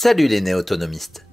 Salut les néautonomistes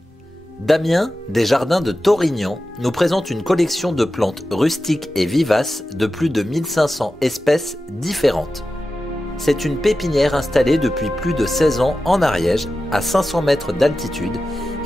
Damien, des jardins de Torignan, nous présente une collection de plantes rustiques et vivaces de plus de 1500 espèces différentes. C'est une pépinière installée depuis plus de 16 ans en Ariège, à 500 mètres d'altitude,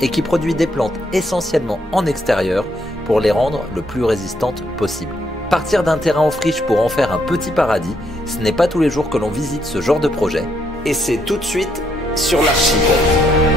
et qui produit des plantes essentiellement en extérieur pour les rendre le plus résistantes possible. Partir d'un terrain en friche pour en faire un petit paradis, ce n'est pas tous les jours que l'on visite ce genre de projet, et c'est tout de suite sur l'archive.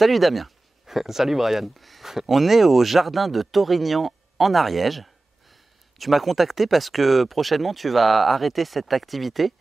Salut Damien. Salut Brian. On est au jardin de Torignan en Ariège. Tu m'as contacté parce que prochainement tu vas arrêter cette activité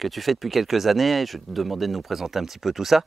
que tu fais depuis quelques années. Je te demandais de nous présenter un petit peu tout ça.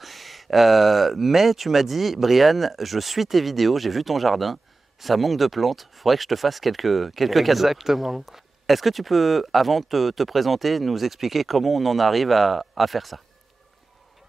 Euh, mais tu m'as dit, Brian, je suis tes vidéos, j'ai vu ton jardin, ça manque de plantes, il faudrait que je te fasse quelques, quelques cadeaux. Exactement. Est-ce que tu peux, avant de te, présenter, nous expliquer comment on en arrive à faire ça?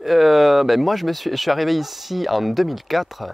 Euh, ben moi, je, me suis, je suis arrivé ici en 2004.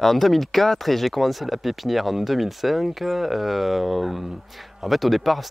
En 2004 et j'ai commencé la pépinière en 2005. Euh, en fait, au départ,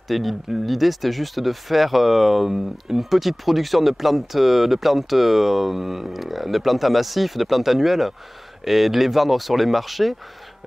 l'idée c'était juste de faire euh, une petite production de plantes, de plantes, de plantes à massif, de plantes annuelles et de les vendre sur les marchés.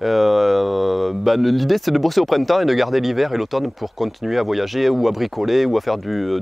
Euh, bah, l'idée c'est de bosser au printemps et de garder l'hiver et l'automne pour continuer à voyager ou à bricoler ou à faire du,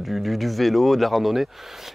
vélo, de la randonnée.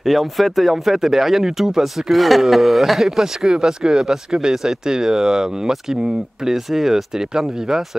Et en fait, en fait eh ben, rien du tout parce que, euh, parce que, parce que, parce que ben, ça a été. Euh, moi ce qui me plaisait c'était les plantes vivaces.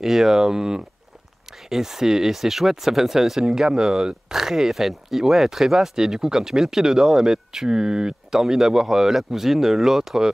Et, et c'est chouette, c'est une gamme très, ouais, très vaste et du coup quand tu mets le pied dedans, eh ben, tu as envie d'avoir la cousine, l'autre.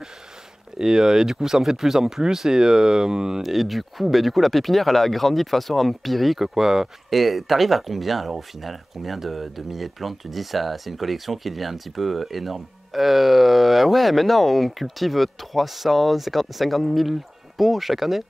Euh, et, du coup, ça me fait de plus en plus. Et, euh, du, coup, ben, du coup, la pépinière, elle a grandi de façon empirique. Quoi. Et tu arrives à combien alors au final? Combien de, milliers de plantes? Tu dis ça, c'est une collection qui devient un petit peu euh, énorme. ouais, maintenant on cultive 350 000 pots chaque année.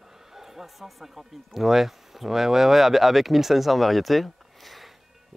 350 000 pots Ouais, ouais, ouais, ouais avec 1500 variétés.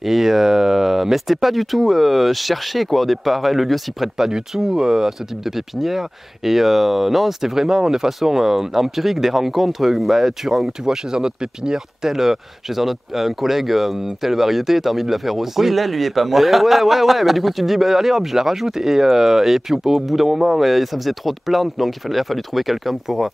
Et euh, mais c'était pas du tout euh, cherché quoi au départ, le lieu s'y prête pas du tout euh, à ce type de pépinière. Et non, c'était vraiment de façon empirique des rencontres. Bah, tu, tu, vois chez un autre pépinière tel, chez un, autre, un collègue telle variété, tu as envie de la faire aussi. Pourquoi il l'a lui et pas moi Ouais ouais ouais, mais du coup tu te dis bah, allez hop je la rajoute et, et puis au, bout d'un moment ça faisait trop de plantes donc il, fallait, a fallu trouver quelqu'un pour,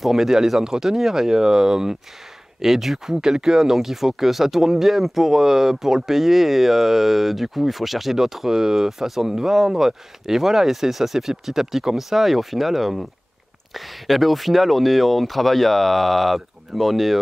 pour m'aider à les entretenir et et du coup, quelqu'un, donc il faut que ça tourne bien pour, euh, pour le payer. Et euh, du coup, il faut chercher d'autres euh, façons de vendre. Et voilà, et ça s'est fait petit à petit comme ça. Et au final, et bien, au final on, est, on travaille à. On est,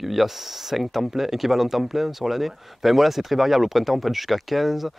il y a 5 temps plein, équivalent temps plein sur l'année. Enfin voilà, c'est très variable. Au printemps, on peut être jusqu'à 15.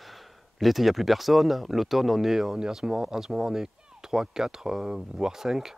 L'été, il n'y a plus personne. L'automne, on est, on est en, ce moment, en ce moment, on est 3, 4, voire 5.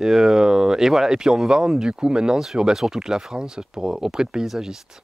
Euh, et, voilà, et puis on vend du coup maintenant sur, ben, toute la France auprès de paysagistes.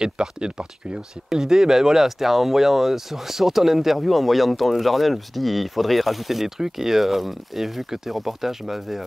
Et de, particuliers aussi. L'idée, ben voilà, c'était en voyant sur, ton interview, en voyant ton jardin, je me suis dit il faudrait rajouter des trucs et, euh, vu que tes reportages m'avaient euh,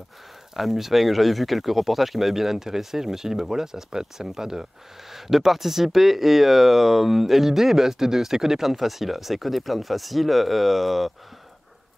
amusé, enfin, j'avais vu quelques reportages qui m'avaient bien intéressé, je me suis dit ben voilà, ça se peut être sympa de, participer et, l'idée ben, c'était que des plantes faciles, c'est que des plantes faciles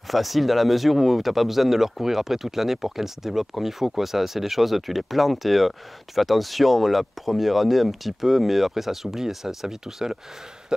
facile dans la mesure où tu n'as pas besoin de leur courir après toute l'année pour qu'elles se développent comme il faut. Quoi. Ça, c'est des choses, tu les plantes et euh, tu fais attention la première année un petit peu, mais après ça s'oublie et ça, vit tout seul.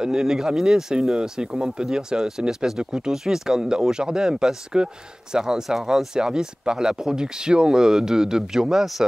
Les, graminées, c'est une, comment dire, c'est, une espèce de couteau suisse au jardin parce que ça rend, ça rend service par la production euh, de, biomasse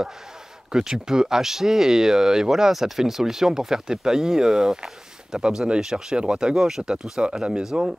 que tu peux hacher euh, et, voilà, ça te fait une solution pour faire tes paillis. tu n'as pas besoin d'aller chercher à droite à gauche, tu as tout ça à la maison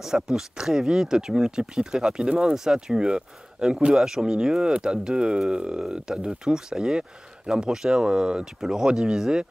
ça pousse très vite, tu multiplies très rapidement. Ça, tu euh, un coup de hache au milieu, tu as, deux, as deux touffes, ça y est. L'an prochain, euh, tu peux le rediviser.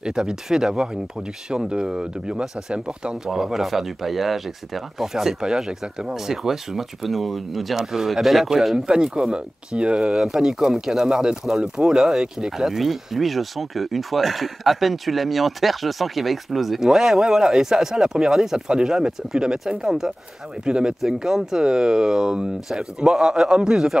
Et tu as vite fait d'avoir une production de, de biomasse assez importante. Pour, quoi, pour faire du paillage, etc. Pour faire du paillage, exactement. ouais. C'est quoi Excuse-moi, tu peux nous, nous dire un peu Eh qui ben est là, quoi tu as qui- un panicum qui, euh, un panicum qui en a marre d'être dans le pot là et qui Ah, l'éclate. lui, lui, je sens qu'une fois, tu- à peine tu l'as mis en terre, je sens qu'il va exploser. Ouais, ouais, voilà. Et ça, ça, la première année, ça te fera déjà plus d'un mètre cinquante. hein. Ah ouais. Et plus d'un mètre cinquante. euh, bon, en, en plus de faire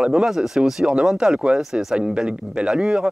la biomasse, c'est aussi ornemental, quoi. hein. Ça a une belle, belle allure.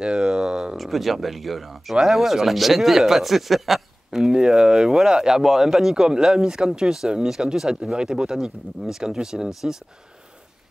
euh, Tu peux dire belle gueule. Hein. Ouais, ouais, sur la chaîne, il y a pas de souci. Mais euh, voilà, et ah, bon, un panicum, là, un Miscanthus, Miscanthus a une variété botanique, Miscanthus sinensis.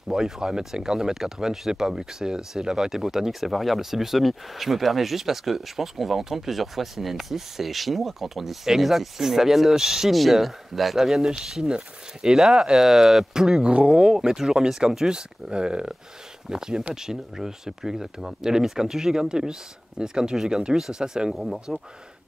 Bon, il fera 1m50, 1m80, tu sais pas, vu que c'est c'est la variété botanique, c'est variable, c'est du semi. Je me permets juste parce que je pense qu'on va entendre plusieurs fois sinensis. C'est chinois quand on dit sinensis. Exact, ça vient de Chine. Ça vient de Chine. Et là, euh, plus gros, mais toujours un Miscanthus, euh, mais qui vient pas de Chine, je sais plus exactement. Et les Miscanthus giganteus. Miscanthus giganteus, ça c'est un gros morceau.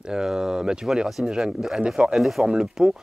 Euh, bah, tu vois, les racines déjà indéfor- indéforment le pot.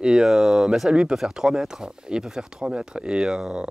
Et euh, bah, ça, lui, il peut faire 3 mètres. Il peut faire 3 mètres. Et, euh,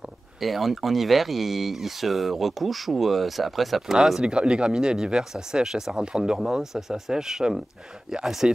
Et en, en hiver, il, il se recouche ou ça- après ça peut. Ah, c'est les, gra- les graminées, l'hiver, ça sèche, ça rentre en dormance, ça sèche. Ah, c'est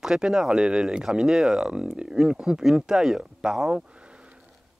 très peinard, les, les- les graminées. Une coupe, une taille par an,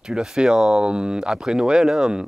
tu le fais en, après Noël. hein.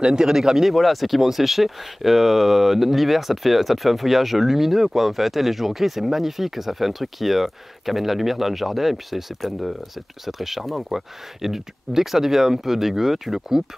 L'intérêt des graminées, voilà, c'est qu'ils vont sécher. Euh, L'hiver, ça, te fait- ça te fait un feuillage lumineux, quoi. En fait, Et les jours gris, c'est magnifique. Ça fait un truc qui, euh, qui amène la lumière dans le jardin, et puis c'est- plein de, c'est très charmant, quoi. Et dès que ça devient un peu dégueu, tu le coupes.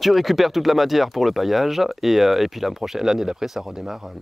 Tu récupères toute la matière pour le paillage et, euh, et puis l'année d'après, ça redémarre. Ah.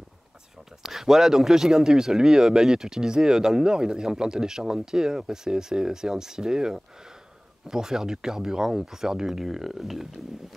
Voilà, donc le giganteus, lui, bah, il est utilisé dans le nord. Il, il en plante des champs entiers. hein. Après, c'est- ensilé pour faire du carburant ou pour faire du. du- du- du-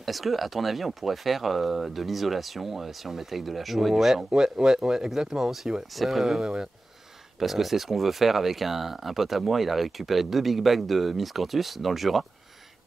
Est-ce que, à ton avis, on pourrait faire euh, de l'isolation euh, si on mettait avec de la chaux et du champ ouais, ouais, ouais, exactement aussi. Ouais. C'est Ouais, prévu ouais. Parce que c'est ce qu'on veut faire avec un, un pote à moi. Il a récupéré deux big bags de Miscanthus dans le Jura.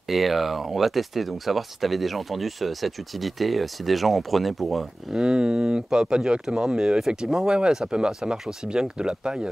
Et euh, on va tester, donc savoir si tu avais déjà entendu ce- cette utilité, si des gens en prenaient pour. Hmm, pas, pas directement, mais effectivement, ouais, ouais, ça, peut, ça marche aussi bien que de la paille.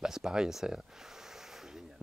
bah, c'est pareil, c'est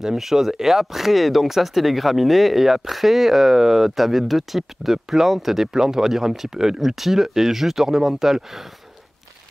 même chose. Et après, donc ça c'était les graminées, et après, tu avais deux types de plantes, des plantes, on va dire, un petit peu euh, utiles et juste ornementales.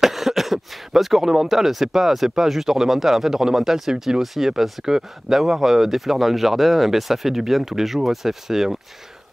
parce qu'ornemental, c'est pas, c'est pas juste ornemental. En fait, ornemental, c'est utile aussi, hein, parce que d'avoir euh, des fleurs dans le jardin, eh ben, ça fait du bien tous les jours. hein, euh,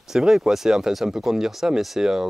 c'est vrai, quoi. C'est, enfin, c'est un peu con de dire ça, mais c'est. euh,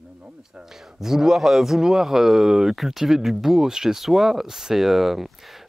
Non, non, mais ça. Vouloir, euh, vouloir euh, cultiver du beau chez soi, c'est euh,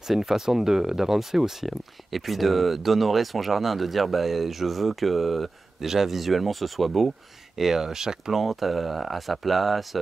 une façon d'avancer aussi. hein. Et puis d'honorer son jardin, de dire bah, je veux que déjà visuellement ce soit beau et chaque plante a sa place.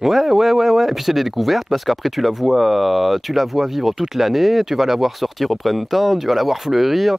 Ouais, ouais, ouais, ouais. Et puis c'est des découvertes parce qu'après tu la vois, tu la vois vivre toute l'année. Tu vas la voir sortir au printemps, tu vas la voir fleurir,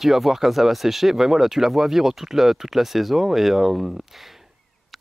tu vas voir quand ça va sécher. Ben voilà, tu la vois vivre toute la, toute la saison et.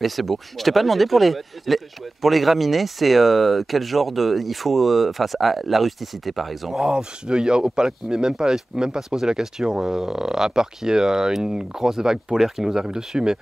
Et c'est beau. je t'ai pas demandé pour les, les- pour les graminées, c'est euh, quel genre de. Il faut. euh, Enfin, ah, la rusticité par exemple. Oh, il y a pas- mais même pas, même pas se poser la question, euh, à part qu'il y ait euh, une grosse vague polaire qui nous arrive dessus, mais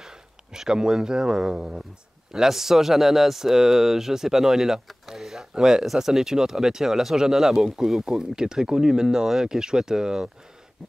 jusqu'à moins 20. euh, La sauge ananas, euh, je sais pas, non, elle est là. Ouais, ça, c'en est une autre. Ah ben tiens, la sauge ananas, bon, qui est très connue maintenant, hein, qui est chouette euh,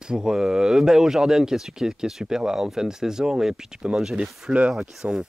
pour, euh, ben, au jardin, qui est, qui, est, qui est super bah, en fin de saison, et puis tu peux manger les fleurs qui sont,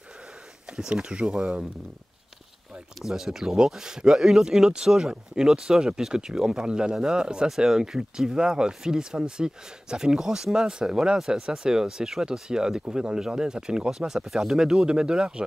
qui sont toujours... euh, bah, c'est toujours bon. Euh, Une autre, une autre sauge, une autre sauge, puisque tu, on parle de l'ananas, ça c'est un cultivar euh, Phyllis Fancy. Ça fait une grosse masse, voilà, ça, ça, c'est euh, c'est chouette aussi à découvrir dans le jardin, ça te fait une grosse masse, ça peut faire 2 mètres de haut, 2 mètres de large.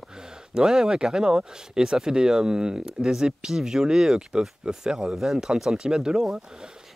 Ouais, ouais, carrément. hein. Et ça fait des, euh, des épis violets qui peuvent peuvent faire 20-30 cm de long. hein.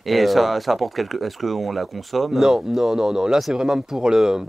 Et euh, ça, ça apporte quelque. Est-ce qu'on la consomme? Non, non, non, non. Là, c'est vraiment pour le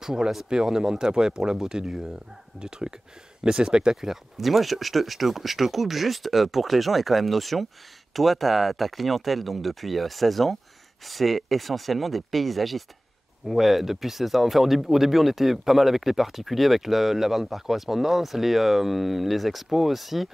pour l'aspect ornemental, ouais, pour la beauté du, euh, du truc. Mais c'est spectaculaire. Dis-moi, je, je te, je te- je te coupe juste euh, pour que les gens aient quand même notion. Toi, ta, ta clientèle, donc depuis euh, 16 ans, c'est essentiellement des paysagistes. Ouais, depuis 16 ans. Enfin, au, début, on était pas mal avec les particuliers, avec la, la vente par correspondance, les, euh, les expos aussi.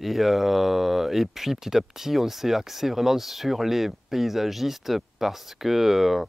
Et, euh, et puis petit à petit, on s'est axé vraiment sur les paysagistes parce que. euh,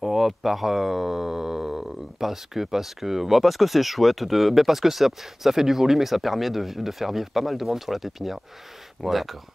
oh, par, euh, parce que parce que bah, parce que c'est chouette de parce que ça, ça fait du volume et ça permet de, faire vivre pas mal de monde sur la pépinière. D'accord.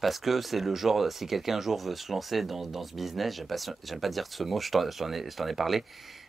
Parce que c'est le genre, si quelqu'un un jour veut se lancer dans, ce business, j'aime pas, pas dire ce mot, je t'en, ai, ai parlé,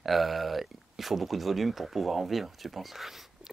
euh, il faut beaucoup de volume pour pouvoir en vivre, tu penses?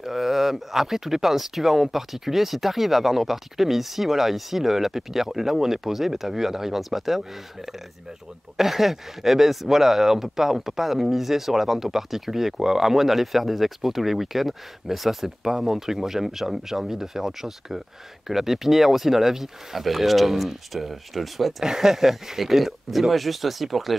Euh, après, tout dépend. Si tu vas en particulier, si tu arrives à vendre en particulier, mais ici, voilà, ici, le- la pépinière, là où on est posé, ben, tu as vu en arrivant ce matin, Oui, je mettrai des images drones pour eh ben, voilà, on peut pas, on peut pas miser sur la vente au particulier, quoi. À moins d'aller faire des expos tous les week-ends, mais ça, c'est pas mon truc. Moi, j'ai envie de faire autre chose que, que la pépinière aussi dans la vie. Ah ben, Et, je, te, euh, je te- je te le souhaite. Et, Et et dis-moi juste aussi pour que les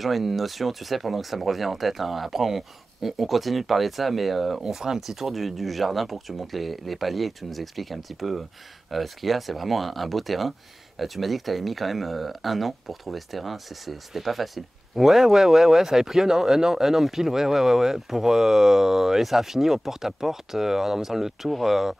gens aient une notion, tu sais, pendant que ça me revient en tête. hein, après, on, on- on continue de parler de ça, mais euh, on fera un petit tour du, du jardin pour que tu montes les, les paliers et que tu nous expliques un petit peu euh, ce qu'il y a. C'est vraiment un, un beau terrain. Euh, tu m'as dit que tu avais mis quand même euh, un an pour trouver ce terrain. C'était pas facile. Ouais, ouais, ouais, ouais, ça avait pris un an, un an, un an pile, ouais, ouais, ouais, ouais. Pour, euh, et ça a fini au porte à porte euh, en faisant le tour. euh,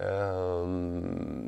euh,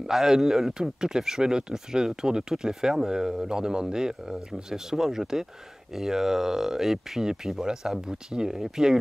ah, le- le- tout- toutes les, je faisais le, je faisais le tour de toutes les fermes, euh, leur demander. euh, je me suis souvent jeté. Et, euh, et, puis, et puis voilà, ça aboutit. Et puis il y a eu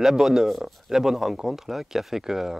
la, bonne, la bonne rencontre là, qui a fait que,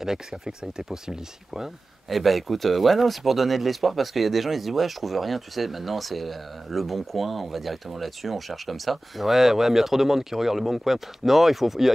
eh ben, qui a fait que ça a été possible ici. Quoi. Eh ben écoute, euh, ouais non, c'est pour donner de l'espoir parce qu'il y a des gens ils se disent ouais je trouve rien, tu sais, maintenant c'est euh, le bon coin, on va directement là-dessus, on cherche comme ça. Ouais, ouais, mais il y a trop de monde qui regarde le bon coin. Non, il faut, il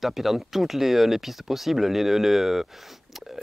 taper dans toutes les, les pistes possibles. Les, les-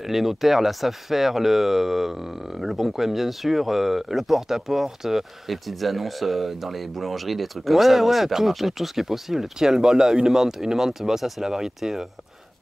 les notaires, la SAFER, le, le bon coin bien sûr, euh, le porte-à-porte. euh, Les petites annonces euh, dans les boulangeries, des trucs comme ouais, ça, les ouais, tout, supermarchés. tout, tout ce qui est possible. Tiens, bon, là, une menthe, une menthe bah, ça c'est la variété euh,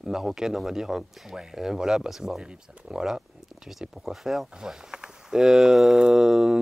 marocaine, on va dire. Ouais, Et voilà, parce que terrible ça. voilà, tu sais pourquoi faire. Ouais.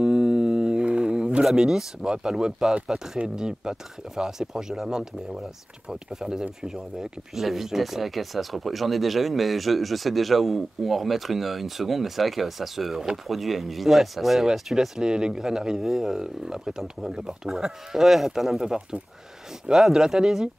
Euh, de la mélisse, bon, pas loin, pas, pas très dit, pas très, enfin assez proche de la menthe, mais voilà, tu peux, tu peux faire des infusions avec. Et puis La vitesse à laquelle ça se reproduit. J'en ai déjà une, mais je, je sais déjà où, où en remettre une, une seconde, mais c'est vrai que ça se reproduit à une vitesse Ouais, assez. ouais, ouais, si tu laisses les, les graines arriver, euh, après t'en trouves un peu partout. Ouais, ouais t'en as un peu partout. Ouais, de la tanésie,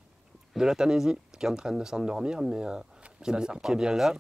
de la tanésie, qui est en train de s'endormir, mais euh, qui, est Ça, bi- ça qui est bien là.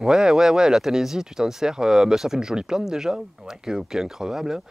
Ouais, ouais, ouais, la tanésie, tu t'en sers, euh, bah, ça fait une jolie plante déjà, Ouais. qui, est- qui est increvable. hein.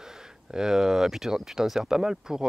Euh, et puis tu t'en- sers pas mal pour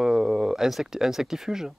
insecti- insectifuge.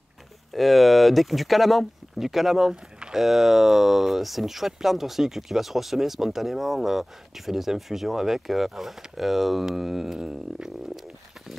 Des- du calaman, du calaman. Euh, c'est une chouette plante aussi qui, qui va se ressemer spontanément. euh, tu fais des infusions avec. euh, Ah ouais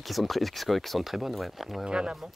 qui, sont très, qui, sont, qui sont très bonnes, ouais. Ouais.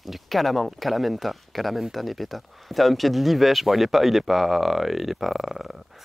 Du calaman, calamenta, calamenta nepeta. T'as un pied de livèche, bon il est pas, il est pas, il est pas.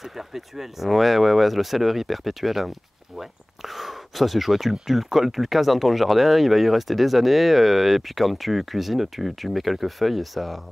C'est perpétuel Ouais, ouais, ouais, le céleri perpétuel. hein. Ouais. Ça c'est chouette, tu, le- tu le colles, tu le cases dans ton jardin, il va y rester des années, euh, et puis quand tu cuisines, tu, tu mets quelques feuilles et ça.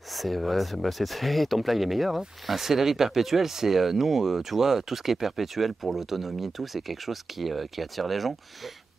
C'est, ouais, bah, ton plat il est meilleur. hein. Un céleri perpétuel, c'est euh, nous, euh, tu vois, tout ce qui est perpétuel pour l'autonomie et tout, c'est quelque chose qui, euh, qui attire les gens.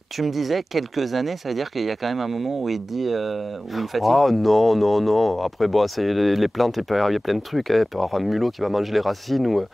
Tu me disais quelques années, ça veut dire qu'il y a quand même un moment où il dit, euh, où il fatigue. Ah non, non, non. Après, bon, c'est les, plantes, il peut y avoir plein de trucs. hein. Il peut y avoir un mulot qui va manger les racines. Ou, euh,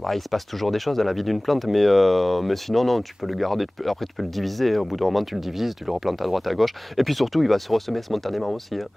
bah, il se passe toujours des choses dans la vie d'une plante. Mais, euh, mais sinon, non, tu peux le garder. après, tu peux le diviser. Au bout d'un moment, tu le divises, tu le replantes à droite, à gauche. Et puis surtout, il va se ressemer spontanément aussi. hein.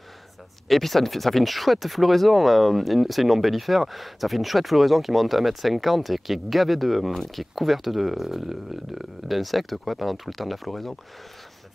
Et puis ça, fait- ça fait une chouette floraison, euh, c'est une ombellifère, ça fait une chouette floraison qui monte à 1m50 et qui est gavée de, qui est couverte de- de- de- d'insectes quoi, pendant tout le temps de la floraison.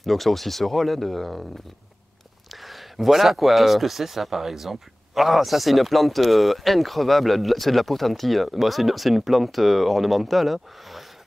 Donc ça a aussi ce rôle hein, de... Voilà Ça, quoi. Qu'est-ce que c'est ça, par exemple? Ah, ça c'est une plante euh, increvable, c'est de la potentille. Bon, c'est, une, une plante euh, ornementale, hein.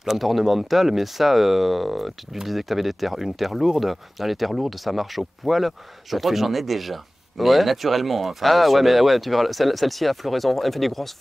plante ornementale, mais ça, euh, tu, tu disais que tu avais des terres, une terre lourde. Dans les terres lourdes, ça marche au poil. Je crois que j'en ai déjà. Mais Ouais. naturellement. hein, enfin, Ah ouais, le- mais ouais, tu verras, celle- celle-ci à floraison, elle fait des grosses,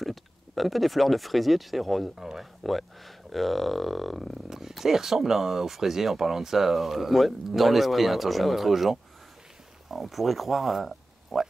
un peu des fleurs de fraisier, tu sais, roses. Ah ouais. Euh, Tu sais, il ressemble hein, au fraisier en parlant de ça euh, Ouais. dans Ouais, ouais, l'esprit. ouais, Attends, je vais ouais, montrer ouais. aux gens. On pourrait croire. euh, ouais.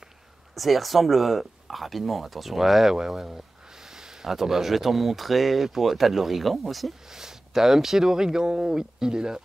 Ça il ressemble. euh, rapidement, attention. ouais, ouais, ouais. ouais. Attends, bah, Euh, je vais t'en montrer. Pour... T'as de l'origan aussi? T'as un pied d'origan, oui, il est là.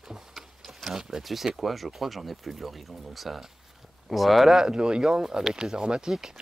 Ah, bah, Tu sais quoi Je crois que j'en ai plus de l'origan. Donc ça. Voilà, de l'origan avec les aromatiques.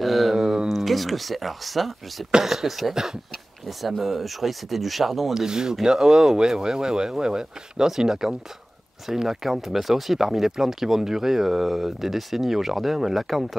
Euh, Euh, Qu'est-ce que c'est? Alors ça, je sais pas ce que c'est. Et ça me. Je croyais que c'était du chardon au début. ou Non, ouais, ouais, ouais, ouais, ouais, ouais. Non, c'est une acanthe. C'est une acanthe. Mais ça aussi, parmi les plantes qui vont durer euh, des décennies au jardin, l'acanthe,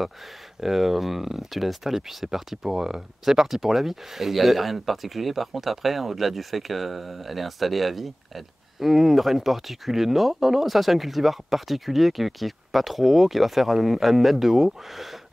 euh, tu l'installes et puis c'est parti pour, c'est parti pour la vie. Il n'y Mais- a rien de particulier par contre après, hein, au-delà du fait qu'elle est installée à vie. Elle? Rien de particulier. Non, non, non. Ça, c'est un cultivar particulier qui, qui est pas trop haut, qui va faire un, mètre de haut.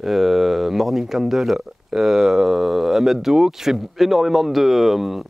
Euh, morning candle, euh, un mètre de haut, qui fait énormément de-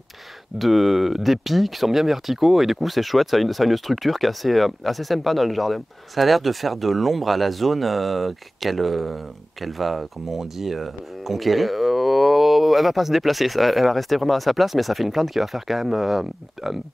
d'épis qui sont bien verticaux et du coup c'est chouette, ça a une, ça a une structure qui est assez, euh, assez sympa dans le jardin. Ça a l'air de faire de l'ombre à la zone euh, qu'elle euh, qu'elle va, comment on dit, euh, conquérir. Oh, elle va pas se déplacer, elle va rester vraiment à sa place, mais ça fait une plante qui va faire quand même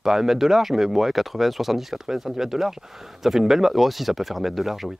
pas un mètre de large, mais ouais, 80, 70, 80 cm de large. Ça fait une belle masse. Oh, si, ça peut faire un mètre de large, oui.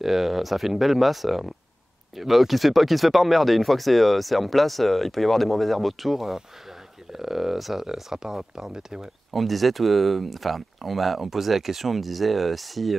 Ça fait une belle masse. Bah, qui ne se fait pas emmerder. Une fois que c'est en place, il peut y avoir des mauvaises herbes autour. Ça ne sera pas, pas embêté. Ouais. On me disait, enfin, on m'a posé la question, on me disait si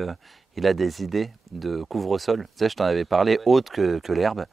il a des idées de couvre-sol. Tu sais, je t'en avais parlé, autre que l'herbe.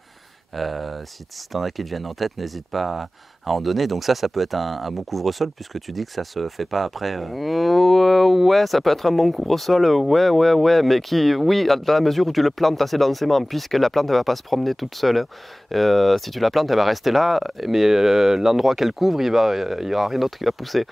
Euh, si, si tu en as qui te viennent en tête, n'hésite pas à, en donner. Donc ça, ça peut être un, bon couvre-sol puisque tu dis que ça se fait pas après. Euh. ouais, ça peut être un bon couvre-sol, ouais, ouais, ouais, mais qui, oui, dans la mesure où tu le plantes assez densément, puisque la plante ne va pas se promener toute seule. Hein. Euh, si tu la plantes, elle va rester là, mais l'endroit qu'elle couvre, il n'y aura rien d'autre qui va pousser.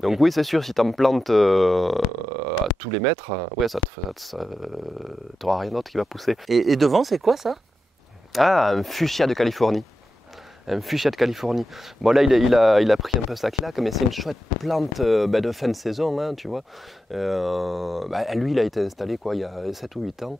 Donc oui, c'est sûr, si tu en plantes à tous les mètres, ouais, ça, tu n'auras rien d'autre qui va pousser. et devant, c'est quoi ça? Ah, un fuchsia de Californie. Un fuchsia de Californie. Bon là, il a, il a, pris un peu sa claque, mais c'est une chouette plante euh, bah, de fin de saison, hein, tu vois. Euh, bah, lui, il a été installé quoi, il y a 7 ou 8 ans.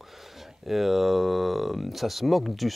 Euh, ça se moque du,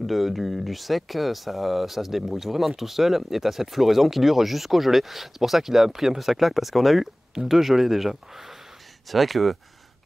du, sec, ça, ça, se débrouille vraiment tout seul, et tu as cette floraison qui dure jusqu'au gelé. C'est pour ça qu'il a pris un peu sa claque, parce qu'on a eu deux gelées déjà. C'est vrai que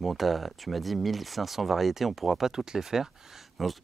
bon, tu m'as dit 1500 variétés, on ne pourra pas toutes les faire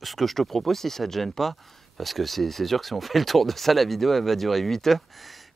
ce que je te propose, si ça ne te gêne pas, parce que c'est sûr que si on fait le tour de ça, la vidéo elle va durer 8 heures,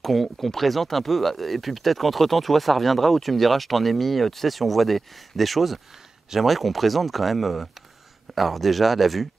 qu'on présente un peu, et puis peut-être qu'entre-temps, tu vois, ça reviendra, où tu me diras, je t'en ai mis, euh, tu sais, si on voit des, choses, j'aimerais qu'on présente quand même, euh, alors déjà, la vue,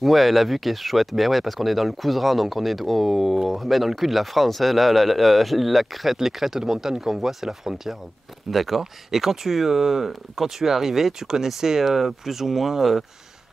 Ouais, la vue qui est chouette. Mais ouais, parce qu'on est dans le Couseran, donc on est au... Ben, dans le cul de la France. Hein. Là, la, crête, les crêtes de montagne qu'on voit, c'est la frontière. D'accord. Et quand tu, euh, quand tu es arrivé, tu connaissais euh, plus ou moins euh,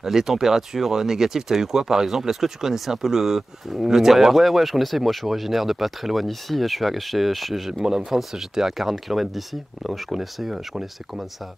les températures négatives? Tu as eu quoi par exemple? Est-ce que tu connaissais un peu le, le terroir? ouais, ouais, je connaissais. Moi, je suis originaire de pas très loin d'ici. Je suis mon enfance, j'étais à 40 km d'ici. Donc je connaissais, je connaissais comment ça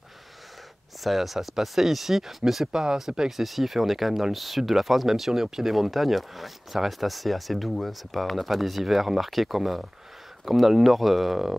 ça, se passait ici, mais c'est pas, pas excessif. Et on est quand même dans le sud de la France, même si on est au pied des montagnes, ça reste assez, assez doux. Hein. Pas, on n'a pas des hivers marqués comme, euh, comme dans le nord euh,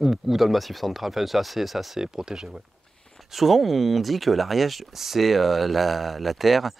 ou, dans le massif central. Enfin, c'est assez, assez, protégé. Souvent, on dit que l'Ariège, c'est euh, la, la, terre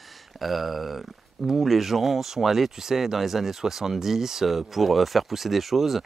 où les gens sont allés, tu sais, dans les années 70 pour faire pousser des choses.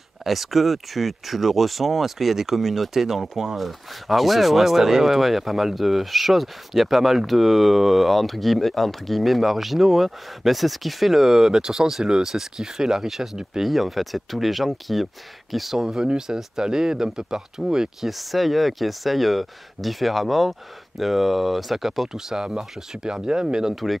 Est-ce que tu, le ressens? Est-ce qu'il y a des communautés dans le coin euh, ah qui se sont ouais, installées ouais, il y a pas mal de choses. Il y a pas mal de euh, entre guillemets, marginaux. Hein. Mais c'est ce qui fait le. Ben, de toute façon, c'est ce qui fait la richesse du pays. En fait, c'est tous les gens qui, qui sont venus s'installer d'un peu partout et qui essayent, hein, qui essayent euh, différemment. ça capote ou ça marche super bien, mais dans tous les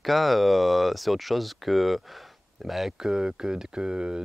cas, c'est autre chose que bah, que,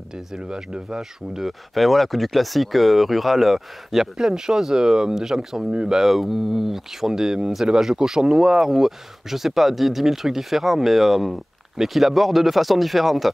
des élevages de vaches ou de. Enfin voilà, que du classique euh, rural. Il y a plein de choses, euh, des gens qui sont venus, bah, ou qui font des, élevages de cochons noirs, ou je sais pas, 10, 000 trucs différents, mais, euh, mais qui l'abordent de façon différente.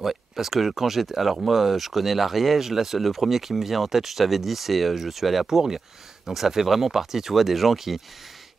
Oui, parce que quand j'étais. Alors moi, je connais l'Ariège. le premier qui me vient en tête, je t'avais dit, c'est je suis allé à Pourgue. Donc ça fait vraiment partie, tu vois, des gens qui,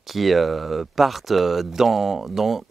qui partent dans, dans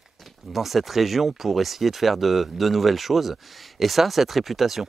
dans cette région pour essayer de faire de, nouvelles choses. Et ça, cette réputation.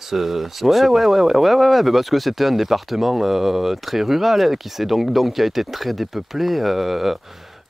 Ce, ouais, ouais, ouais, ouais, ouais, ouais, parce que c'était un département euh, très rural, hein, qui, donc, donc, qui a été très dépeuplé. Euh,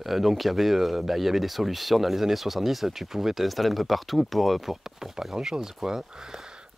euh, donc il y, avait, bah, il y avait des solutions dans les années 70, tu pouvais t'installer un peu partout pour, pour, pour pas grand chose. Quoi.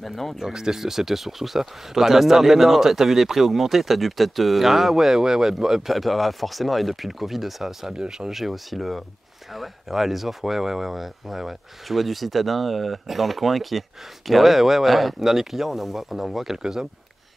Maintenant, Donc c'était surtout ça. Toi, bah, installé, maintenant, tu as, vu les prix augmenter, tu as dû peut-être... Ah ouais, ouais, ouais, bah, forcément, et depuis le Covid, ça, ça a bien changé aussi le, ah ouais Ouais, les offres, ouais, ouais, ouais, ouais, ouais. Tu vois du citadin euh, dans le coin qui, qui Ouais, ouais, ouais, ah Dans les clients, on en voit, on en voit quelques-uns.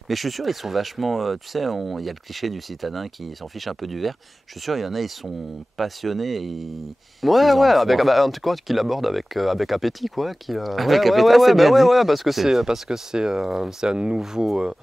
Mais je suis sûr, ils sont vachement. Euh, tu sais, il y a le cliché du citadin qui s'en fiche un peu du verre. Je suis sûr, il y en a, ils sont passionnés. Ils, ouais, ouais, avec, bah, en tout cas, qu'ils l'abordent avec, euh, avec appétit, quoi. Qui, avec appétit, ouais, c'est bien. Ouais, ouais, parce que c'est parce que c'est un nouveau.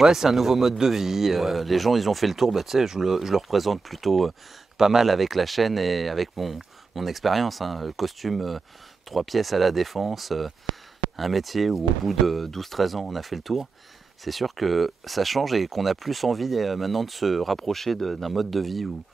ouais, c'est un nouveau mode de vie. les gens, ils ont fait le tour. Bah, tu sais, je le, je le représente plutôt pas mal avec la chaîne et avec mon, mon expérience. Hein. Costume, euh, trois pièces à la défense, euh, un métier où au bout de 12-13 ans on a fait le tour. C'est sûr que ça change et qu'on a plus envie euh, maintenant de se rapprocher d'un mode de vie où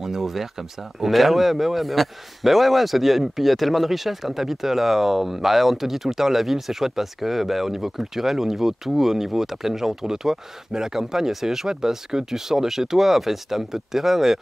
on est au vert comme ça. Au mais, ouais, mais ouais, mais ouais, mais ouais, ouais, il y, a tellement de richesse quand tu habites là. Bah, on te dit tout le temps la ville c'est chouette parce que bah, au niveau culturel, au niveau tout, au niveau tu as plein de gens autour de toi. Mais la campagne c'est chouette parce que tu sors de chez toi, enfin si tu as un peu de terrain et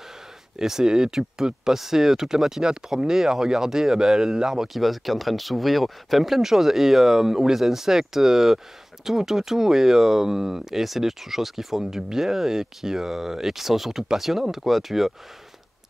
Et, et tu peux passer toute la matinée à te promener, à regarder euh, ben, l'arbre qui, est en train de s'ouvrir, enfin plein de choses, et, euh, ou les insectes, euh, tout, tout, tout. Et, euh, et c'est des choses qui font du bien et qui, euh, et qui sont surtout passionnantes. Quoi. Tu, euh,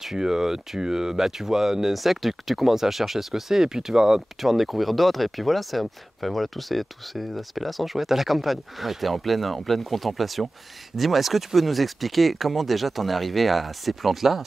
tu, euh, euh, bah, tu vois un insecte, tu, commences à chercher ce que c'est, et puis tu vas, tu en découvrir d'autres, et puis voilà, enfin, voilà tous ces, tous ces aspects-là sont chouettes à la campagne. Ouais, tu es en pleine, contemplation. Dis-moi, est-ce que tu peux nous expliquer comment déjà tu en es arrivé à ces plantes-là,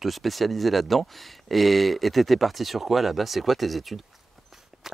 te spécialiser là-dedans Et tu étais parti sur quoi là-bas? C'est quoi tes études?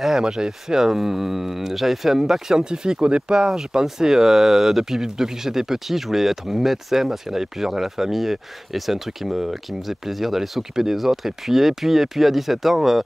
Eh, moi j'avais fait, un, j'avais fait un bac scientifique au départ, je pensais, euh, depuis, depuis que j'étais petit, je voulais être médecin parce qu'il y en avait plusieurs dans la famille et, c'est un truc qui me, qui me faisait plaisir d'aller s'occuper des autres. Et puis, et puis, et puis à 17 ans, euh,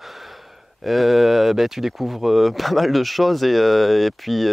euh, ben, tu découvres euh, pas mal de choses et, puis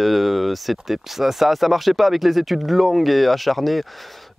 c'était, ça, ça, ça marchait pas avec les études longues et acharnées.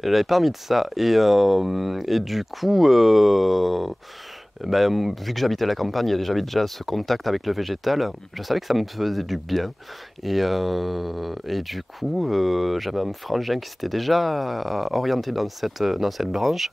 J'avais pas envie de ça. Et, et du coup, ben, vu que j'habitais la campagne et j'avais déjà ce contact avec le végétal, je savais que ça me faisait du bien. Et, euh, et du coup, euh, j'avais un frangin qui s'était déjà orienté dans cette, dans cette branche.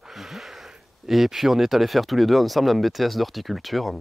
Et puis on est allé faire tous les deux ensemble un BTS d'horticulture,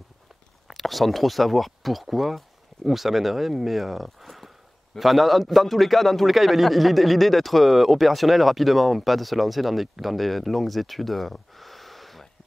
sans trop savoir pourquoi, où ça mènerait, mais... euh, Enfin, dans, dans tous les cas, dans tous les cas, il y avait l'idée- d'être euh, opérationnel rapidement, pas de se lancer dans des, dans des longues études.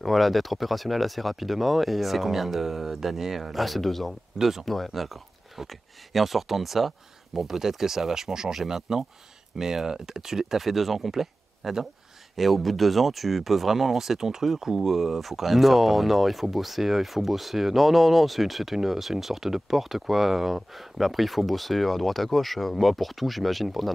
Voilà, d'être opérationnel assez rapidement. et, C'est euh, combien de- d'années euh, là Ah, c'est deux ans. Deux ans. Ouais. D'accord. Ok. Et en sortant de ça, bon, peut-être que ça a vachement changé maintenant, mais euh, tu as fait deux ans complets là-dedans? Et au bout de deux ans, tu peux vraiment lancer ton truc ou euh, faut quand même Non, non, il faut bosser, euh, il faut bosser. Non, non, non, c'est une, c'est une, c'est une sorte de porte, quoi. euh, Mais après, il faut bosser à droite, à gauche. euh, Moi, pour tout, j'imagine, dans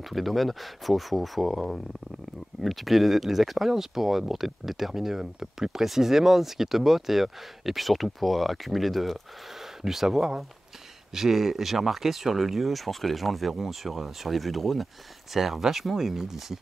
tous les domaines, il faut, faut, faut, euh, multiplier les, les expériences pour, euh, pour dé- déterminer un peu plus précisément ce qui te botte et, euh, et puis surtout pour euh, accumuler de, du savoir. hein. J'ai j'ai remarqué sur le lieu, je pense que les gens le verront sur, euh, sur les vues drone, ça a l'air vachement humide ici.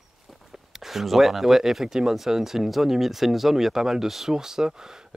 Nous en Ouais, parler un peu ouais, effectivement, c'est une zone humide, c'est une zone où il y a pas mal de sources.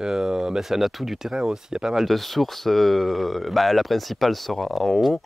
euh, ben, c'est un atout du terrain aussi. Il y a pas mal de sources. euh, ben, la principale sera en haut.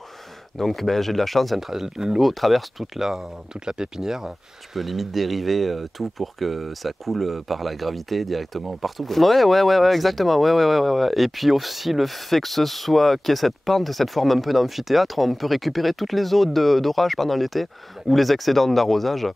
Donc ben, j'ai de la chance, l'eau traverse toute la, toute la pépinière. Tu peux limite dériver euh, tout pour que ça coule euh, par la gravité directement partout. Quoi. Ouais, ouais, ouais, exactement. Ouais, ouais, ouais. Et puis aussi le fait que ce soit qu'il y ait cette pente et cette forme un peu d'amphithéâtre, on peut récupérer toutes les eaux d'orage pendant l'été ou les excédents d'arrosage.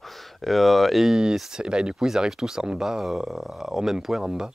Euh, et, ben, du coup, ils arrivent tous en bas, euh, au même point en bas.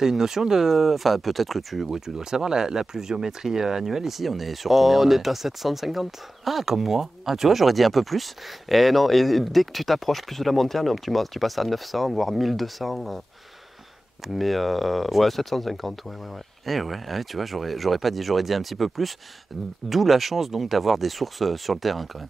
Tu as une notion de. Enfin, peut-être que tu, oui, tu dois le savoir, la, la pluviométrie euh, annuelle ici, on est sur combien On est à 750. Ah, comme moi. Ah, tu vois, j'aurais dit un peu plus. Et non, et dès que tu t'approches plus de la montagne, tu, passes à 900, voire 1200. euh, Mais euh, ouais, 750, ouais, ouais, ouais. Eh ouais, ah ouais, tu vois, j'aurais, j'aurais pas dit, j'aurais dit un petit peu plus. D'où la chance donc d'avoir des sources sur le terrain quand même.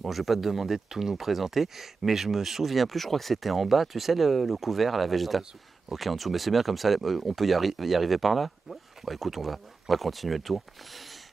Bon, je vais pas te demander de tout nous présenter, mais je me souviens plus, je crois que c'était en bas, tu sais, le, le couvert, la végétale. Ok, en dessous, mais c'est bien comme ça, euh, on peut y, arri- y arriver par là? Ouais. Bon, écoute, on va, on va continuer le tour.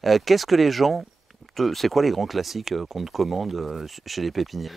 Euh, qu'est-ce que les gens, c'est quoi les grands classiques euh, qu'on te commande chez les pépinières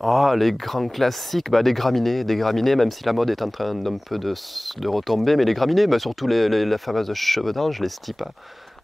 Ah, les grands classiques, bah, des graminées, des graminées, même si la mode est en train d'un peu de, de retomber, mais les graminées, bah, surtout les, les, les fameuses cheveux d'ange, les stipas,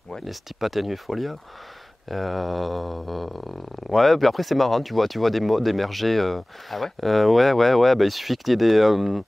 Ouais. les stipas tenuifolia. Euh, ouais, puis après c'est marrant, tu vois, tu vois des modes émerger. euh, Ah ouais? Euh, ouais, ouais, ouais, bah, il suffit qu'il y ait des,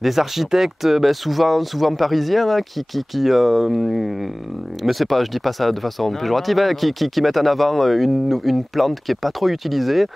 des architectes, euh, bah, souvent, souvent parisiens, hein, qui, qui, qui, euh, mais c'est pas, je dis pas ça de façon Non, péjorative, non, hein, non. Qui, mettent en avant euh, une, une plante qui est pas trop utilisée,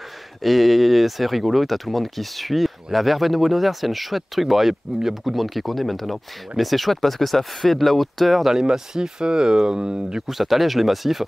et c'est rigolo, tu as tout le monde qui suit. La verveine de Buenos Aires, c'est un chouette truc. Bon, il y, a- il y a beaucoup de monde qui connaît maintenant, Ouais. mais c'est chouette parce que ça fait de la hauteur dans les massifs. euh, du coup, ça t'allège les massifs.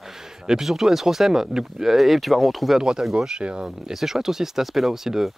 Et puis surtout, un coup, Et tu vas en retrouver à droite, à gauche. Et, euh, et c'est chouette aussi cet aspect-là aussi de,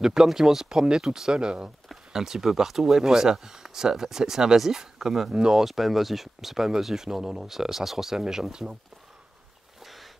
de plantes qui vont se promener toutes seules. Un petit peu partout, ouais. Puis Ouais. ça, ça c'est, c'est invasif comme. euh, Non, c'est pas invasif. C'est pas invasif. Non, non, non. Ça, ça se ressème, mais gentiment.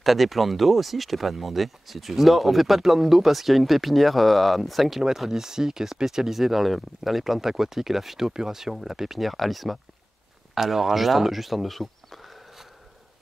T'as des plantes d'eau aussi, je t'ai pas demandé si tu Non, on les fait pas de plantes. d'eau parce qu'il y a une pépinière euh, à 5 km d'ici qui est spécialisée dans, le- dans les plantes aquatiques et la phytopuration, la pépinière Alisma, Alors juste, là, en, juste en dessous.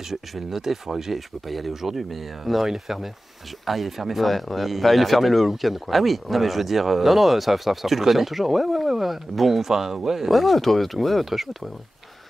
Je, je vais le noter, il faudra que j'aille. Je peux pas y aller aujourd'hui, mais. euh, Non, il est fermé. je- Ah, il est fermé, fermé. ouais. Il- Enfin, est fermé le week-end. Quoi. Ah oui, non, Ouais, mais je veux dire. euh, Non, non, ça, ça, ça tu le fonctionne connais toujours. Ouais, ouais, ouais. ouais. Bon, enfin, ouais. Ouais, ouais, toi, ouais, très chouette. Ouais, ouais.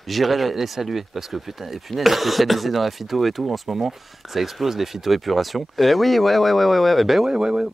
J'irai les- les saluer parce que putain, et punaise, spécialisé dans la phyto et tout, en ce moment, ça explose les phytoépurations. Eh oui, ouais, ouais, ouais, ouais, ouais. Eh ben ouais, ouais, ouais.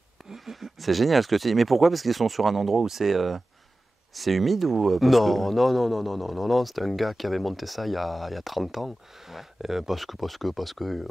C'est génial ce que tu dis. Mais pourquoi? Parce qu'ils sont sur un endroit où c'est euh, c'est humide ou euh, parce Non, que- non, non, non, non, non, non, non, c'était un gars qui avait monté ça il y a, il y a 30 ans. Ouais. Euh, parce que, parce que, parce que euh,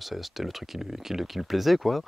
c'était le truc qui lui, qui, lui- qui lui plaisait, quoi.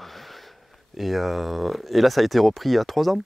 Et, euh, et là, ça a été repris il y a 3 ans.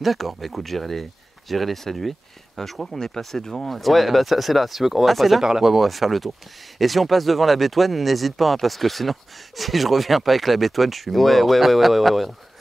D'accord, bah écoute, j'irai les, j'irai les saluer. Euh, je crois qu'on est passé devant. tiens, Ouais, bah, c'est là, si tu veux qu'on va ah, passer là par là. Ouais, bon, on va faire le tour. Et si on passe devant la bétoine, n'hésite pas, hein, parce que sinon, si je reviens pas avec la bétoine, je suis mort. Ouais, ouais, ouais, ouais, ouais, ouais, ouais.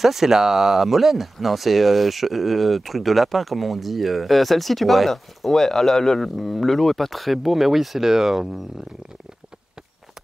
Ça, c'est la molène Non, c'est euh, euh, truc de lapin, comme on dit. euh. Euh, Celle-ci, tu parles Ouais, ah, là, le, le lot est pas très beau, mais oui, c'est le, euh,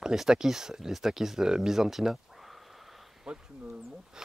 les stakis, les stakis byzantina.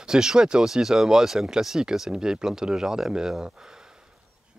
C'est chouette aussi, c'est un, ouais, un classique, c'est une vieille plante de jardin, mais euh,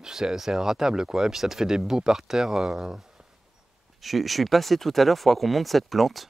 c'est c'est inratable quoi. Et puis ça te fait des beaux parterres. euh. Je, suis- je suis passé tout à l'heure, il faudra qu'on monte cette plante.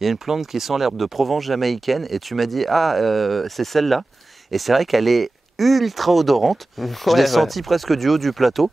Il y a une plante qui sent l'herbe de Provence jamaïcaine, et tu m'as dit, ah, euh, c'est celle-là. Et c'est vrai qu'elle est ultra odorante. Je l'ai ouais. senti presque du haut du plateau.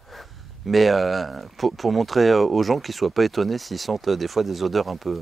Mais euh, pour, pour montrer euh, aux gens qu'ils ne soient pas étonnés s'ils sentent des fois des odeurs un peu.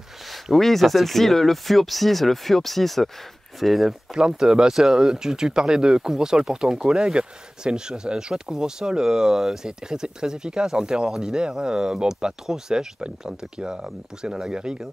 Oui, c'est celle-ci, le, le Phuopsis, le Phuopsis. C'est une plante, bah, tu, tu parlais de couvre-sol pour ton collègue, c'est un chouette couvre-sol, euh, c'est très, très efficace en terre ordinaire, hein. bon pas trop sèche, c'est pas une plante qui va pousser dans la garrigue, hein.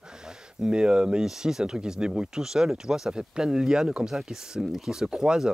Mais, euh, mais ici c'est un truc qui se débrouille tout seul, tu vois, ça fait plein de lianes comme ça qui se, qui se croisent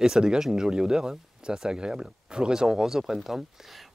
et ça dégage une jolie odeur, hein. c'est assez agréable. Floraison rose au printemps.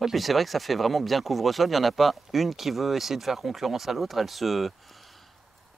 Oui, puis c'est vrai que ça fait vraiment bien couvre-sol. Il n'y en a pas une qui veut essayer de faire concurrence à l'autre. Elle se.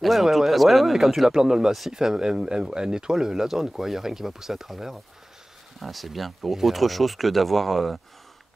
elles Ouais, ouais, ouais, ouais, quand tu la plantes dans le massif, elle, elle- elle- elle nettoie le- la zone, quoi. il n'y a rien qui va pousser à travers. Ah, c'est bien. Pour Et, autre euh, chose que d'avoir euh,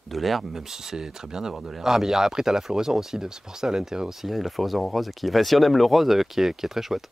de l'herbe, même si c'est très bien d'avoir de l'herbe. Ah, mais après, tu as la floraison aussi, de- c'est pour ça l'intérêt aussi. hein, la floraison en rose, qui, enfin, si on aime le rose, euh, qui est, qui est très chouette.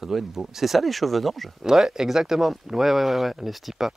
Ça doit être beau. C'est ça les cheveux d'ange? Ouais, exactement. Ouais, ouais, ouais, ouais, les stipas.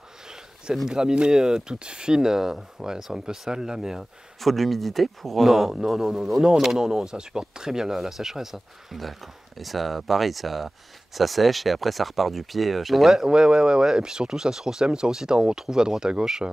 Cette graminée euh, toute fine, euh, ouais, elles sont un peu sales là, mais. euh, faut de l'humidité pour. Non, non, non, non, non, non, non, non, non, ça supporte très bien la, la sécheresse. hein. D'accord. Et ça, pareil, ça, ça sèche et après ça repart du pied Ouais, ouais, ouais, ouais, ouais. Et puis surtout, ça se ressème, ça aussi, tu en retrouves à droite à gauche.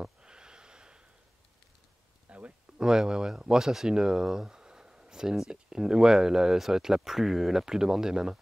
Ouais Ouais, ouais. Moi, ça, c'est une. euh, C'est une, une- Ouais, la- ça va être la plus, la plus demandée même.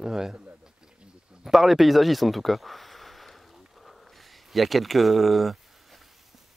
Ouais. Par les paysagistes en tout cas. Il y a quelques.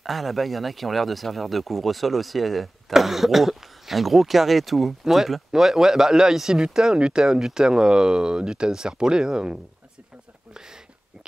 Ah là-bas, il y en a qui ont l'air de servir de couvre-sol aussi. Euh, T'as un gros, un gros carré tout, tout Ouais. plein. Ouais, ouais, bah là ici du thym, du thym, du thym, euh, du thym serpolé, hein,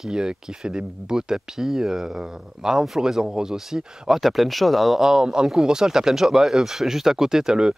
qui, euh, qui fait des beaux tapis, euh, bah, en floraison rose aussi. Ah, t'as plein de choses. En, en- en couvre-sol, t'as plein de choses. Bah, euh, juste à côté, t'as le,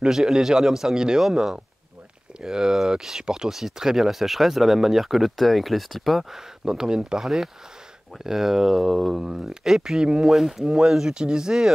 les géraniums sanguineum, euh, qui supportent aussi très bien la sécheresse, de la même manière que le thym et que les stipas, dont on vient de parler. Et puis moins, moins utilisé,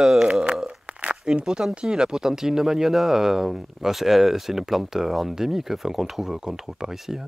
une potentille, la potentille nomaniana, euh, bah, c'est euh, c'est une plante endémique enfin, qu'on trouve, qu'on trouve par ici, hein,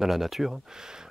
dans la nature. hein.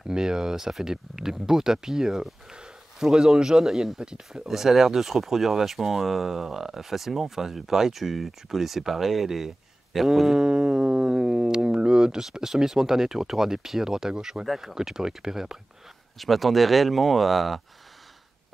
Mais euh, ça fait des, des beaux tapis. euh, floraison jaune, il y a une petite fleur. Et ça a l'air de se reproduire vachement euh, facilement. Enfin, pareil, tu, tu peux les séparer, les, les reproduire. Hum, le semi-spontané, tu, tu auras des pieds à droite à gauche ouais, que tu peux récupérer après. Je m'attendais réellement à,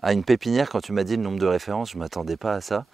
à une pépinière. Quand tu m'as dit le nombre de références, je ne m'attendais pas à ça.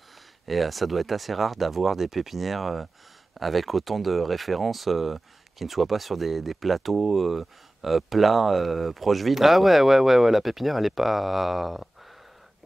Et ça doit être assez rare d'avoir des pépinières avec autant de références qui ne soient pas sur des, des plateaux euh, euh, plats euh, proches vides. Ah ouais, ouais, ouais, ouais, la pépinière, elle n'est pas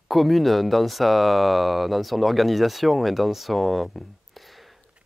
commune dans, sa, dans son organisation et dans, son,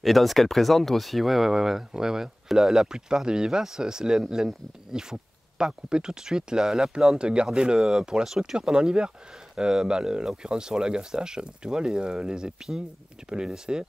et dans ce qu'elle présente aussi. Ouais, ouais, ouais, ouais, ouais. La, la plupart des vivaces, l'in- l'in- il ne faut pas couper tout de suite la, la plante, garder le, pour la structure pendant l'hiver. Euh, bah, l'occurrence sur la gastache, tu vois, les, les épis, tu peux les laisser.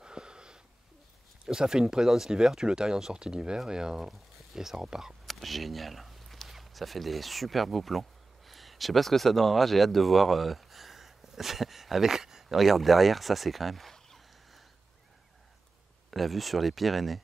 Ça fait une présence l'hiver, tu le tailles en sortie d'hiver et, euh, et ça repart. Génial. Ça fait des super beaux plans. Je sais pas ce que ça donnera, j'ai hâte de voir. euh, avec, regarde derrière, ça c'est quand même la vue sur les Pyrénées.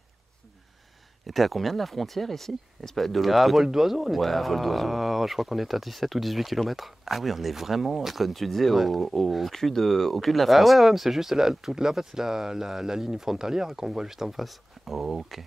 T'es à combien de la frontière ici? De l'autre À vol d'oiseau, on Ouais, à, vol d'oiseau. Je crois qu'on est à 17 ou 18 km. Ah oui, on est vraiment, comme tu disais, Ouais. au, au cul de, au cul de la Ah France. ouais, ouais, mais c'est juste là, tout là, en fait, c'est la, la- la ligne frontalière qu'on voit juste en face. ok.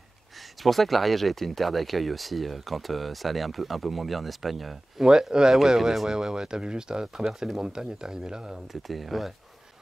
C'est pour ça que l'Ariège a été une terre d'accueil aussi euh, quand euh, ça allait un peu, un peu moins bien en Espagne. euh, Ouais, ouais, ouais, ouais, ouais, ouais, ouais. T'as vu juste à traverser les montagnes et t'es arrivé là. t'étais- ouais. Ouais.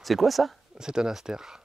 C'est quoi ça? C'est un astère.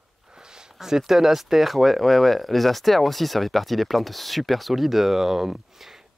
C'est un astère, ouais, ouais, ouais. Les astères aussi, ça fait partie des plantes super solides. euh,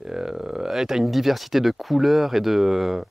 Euh, t'as une diversité de couleurs et de.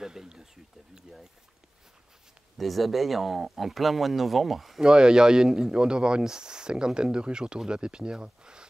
des abeilles dessus, t'as vu direct Des abeilles en, en plein mois de novembre. Ouais, il y a- il y a une- on doit avoir une cinquantaine de ruches autour de la pépinière.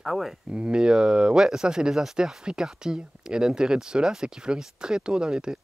Ah ouais Mais euh, ouais, ça c'est des astères fricartis. Et l'intérêt de ceux-là, c'est qu'ils fleurissent très tôt dans l'été.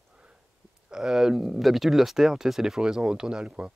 Euh, D'habitude, l'astère, tu sais, c'est les floraisons automnales, quoi.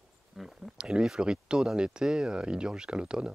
Et lui, il fleurit tôt dans l'été, euh, il dure jusqu'à l'automne.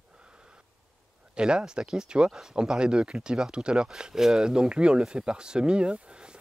Et là, Stakis, tu vois, on parlait de cultivar tout à l'heure. Euh, donc lui, on le fait par semis. hein.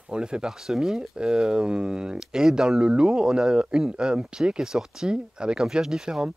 On le fait par semis. euh, et dans le lot, on a une- un pied qui est sorti avec un feuillage différent,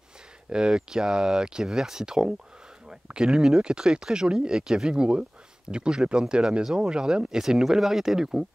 qui, a- qui est vert citron, Ouais. qui est lumineux, qui est très, très joli et qui est vigoureux. Du coup, je l'ai planté à la maison, au jardin. Et c'est une nouvelle variété, du coup.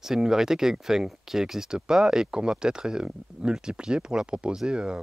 C'est une variété qui n'existe pas et qu'on va peut-être euh, multiplier pour la proposer euh,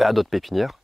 à d'autres pépinières.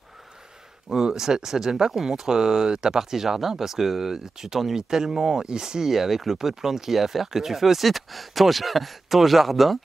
Euh, ça, ça te gêne pas qu'on montre euh, ta partie jardin? Parce que tu t'ennuies tellement ici avec le peu de plantes qu'il y a à faire que tu fais aussi ton, ja- ton jardin.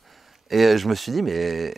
Et je me suis dit, mais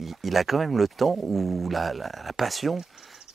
il, il a quand même le temps ou la, la- la passion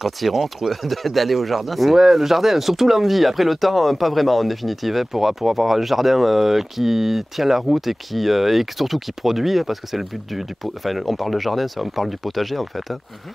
quand il rentre d'aller au jardin. Ouais, le jardin, surtout l'envie. Après le temps, euh, pas vraiment en définitive. hein, pour, pour avoir un jardin euh, qui tient la route et qui euh, et surtout qui produit, hein, parce que c'est le but du, du Enfin, on parle de jardin, on parle du potager en fait. hein. Mhm.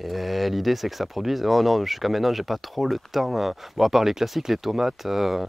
Et l'idée, c'est que ça produise. Non, non, jusqu'à maintenant, j'ai pas trop le temps. Bon, à part les classiques, les tomates. euh,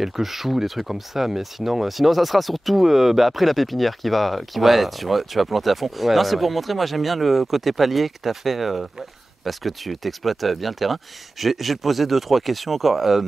quelques choux, des trucs comme ça, mais sinon, euh, sinon ça sera surtout euh, bah, après la pépinière qui va, qui Ouais, va. tu, vas- tu vas planter à fond. Ouais, non, ouais, c'est pour montrer, moi j'aime bien le côté palier que tu as fait euh, Ouais. parce que tu t'exploites euh, bien le terrain. Je vais, je vais te poser deux, trois questions encore. Euh,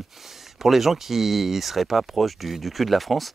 pour les gens qui ne seraient pas proches du, du cul de la France,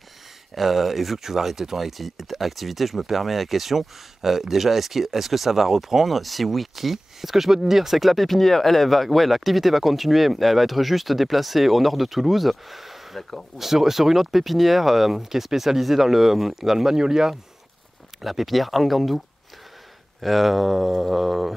euh, et vu que tu vas arrêter ton acti- activité, je me permets la question. Euh, déjà, est-ce que, est-ce que ça va reprendre? Si oui, qui? Ce que je peux te dire, c'est que la pépinière, elle, elle va, ouais, l'activité va continuer. Elle va être juste déplacée au nord de Toulouse. Sur, sur une autre pépinière euh, qui est spécialisée dans le, dans le magnolia, la pépinière Angandou. Euh,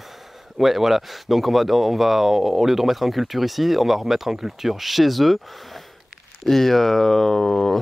ouais, voilà. Donc on va, on va, au lieu de remettre en culture ici, on va remettre en culture chez eux. Et euh,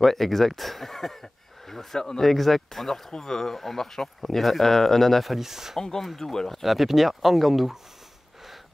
ouais, exact, on, exact. en retrouve en marchant. On dirait un, un anaphalis. Angandou alors. La pépinière Angandou.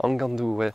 Angandou, ouais.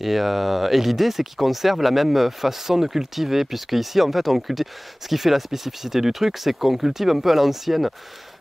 Et, euh, et l'idée, c'est qu'ils conservent la même façon de cultiver, puisque ici, en fait, on cultive. Ce qui fait la spécificité du truc, c'est qu'on cultive un peu à l'ancienne.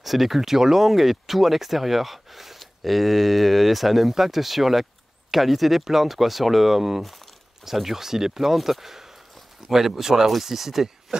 C'est des cultures longues et tout à l'extérieur. Et, et ça a un impact sur la qualité des plantes, quoi. Sur le, euh, ça durcit les plantes. Ouais, sur la rusticité.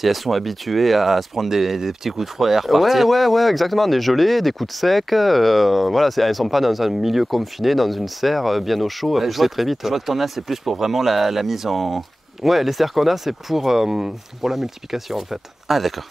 Si elles sont habituées à se prendre des, des petits coups de froid et à repartir. Ouais, ouais, ouais, exactement. Des gelées, des coups de sec. euh, voilà, elles ne sont pas dans un milieu confiné, dans une serre euh, bien au chaud, à pousser très vite. Je vois que t'en as, c'est plus pour vraiment la, la mise en. Ouais, les serres qu'on a, c'est pour, euh, pour la multiplication en fait. Ah d'accord.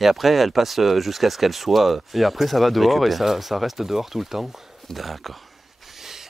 Et après, elle passe euh, jusqu'à ce qu'elle soit. euh, Et après, ça va dehors et ça, ça reste dehors tout le temps. D'accord.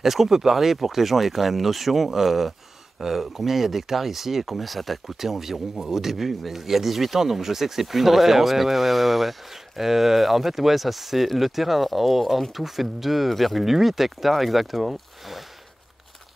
Est-ce qu'on peut parler pour que les gens aient quand même notion euh, euh, combien il y a d'hectares ici et combien ça t'a coûté environ euh, au début Mais Il y a 18 ans, donc je sais que c'est plus une ouais, référence. ouais, mais- ouais, ouais, ouais, ouais. Euh, en fait, ouais, ça c'est le terrain en, en tout fait 2,8 hectares exactement.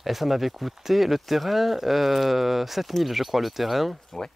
Et ça m'avait coûté le terrain euh, 7000 je crois le terrain. Ouais.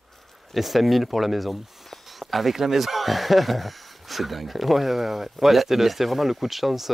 Et 5000 pour la maison. Avec la maison. c'est dingue. Ouais, ouais, ouais. A- c'était vraiment le coup de chance.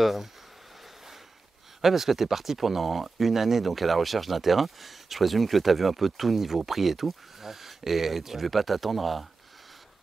Ouais, parce que tu es parti pendant une année donc à la recherche d'un terrain. Je présume que tu as vu un peu tout niveau prix et tout. Et tu ne devais pas t'attendre à.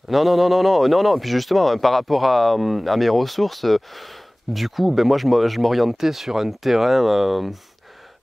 Non, non, non, non, non, non, non. Puis justement, hein, par rapport à, à mes ressources, euh, du coup, ben moi, je m'o- je m'orientais sur un terrain, euh,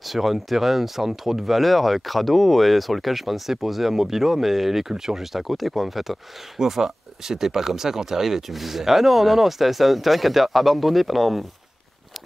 sur un terrain sans trop de valeur, euh, crado, et sur lequel je pensais poser un mobilhome et les cultures juste à côté, quoi, en fait. Oui, enfin, c'était pas comme ça quand tu arrives et tu me disais. Ah non, Ouais. non, non, c'était un terrain qui a été abandonné pendant,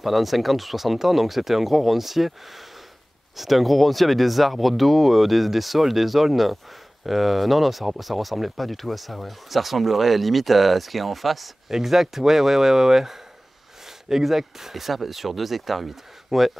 pendant 50 ou 60 ans, donc c'était un gros roncier. C'était un gros roncier avec des arbres d'eau, euh, des, des sols, des aulnes. Euh, non, non, ça, ça ressemblait pas du tout à ça, ouais. Ça ressemblerait limite à ce qui est en face? Exact, ouais, ouais, ouais, ouais, ouais. Exact. Et ça sur 2 hectares 8. Ouais.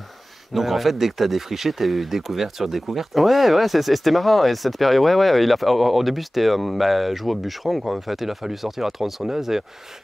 Donc Ouais, en ouais. fait, dès que tu as défriché, tu as eu découverte sur découverte. Ouais, ouais, c'était marrant. Et cette période, ouais, ouais, il a, fa- au, au début, c'était euh, bah, jouer au bûcheron, quoi. En fait, il a fallu sortir la tronçonneuse et,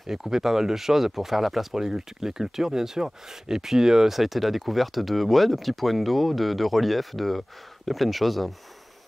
et couper pas mal de choses pour faire la place pour les, cultu- les cultures, bien sûr. Et puis, euh, ça a été la découverte de, ouais, de petits points d'eau, de, de relief, de, de plein de choses.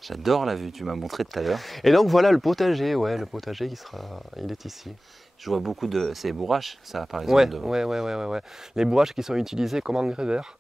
J'adore la vue, tu m'as montré tout à l'heure. Et donc, voilà le potager, ouais, le potager, il, sera, il est ici. Je vois beaucoup de. C'est bourrache, ça, par exemple. Ouais, de- ouais, ouais, ouais, ouais. Les bourrages qui sont utilisés comme engrais vert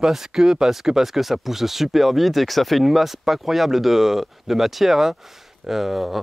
parce que, parce, que, parce que ça pousse super vite et que ça fait une masse pas croyable de, de matière. hein. Euh,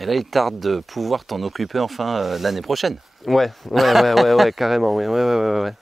Et là, il tarde de pouvoir t'en occuper enfin euh, l'année prochaine. ouais, ouais, ouais, ouais, ouais, carrément, oui, ouais, ouais, ouais, ouais.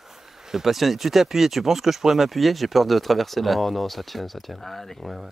Le passionné. Tu t'es appuyé, tu penses que je pourrais m'appuyer? J'ai peur de traverser là. Non, non, ça tient, ça tient. Allez. Ouais, ouais.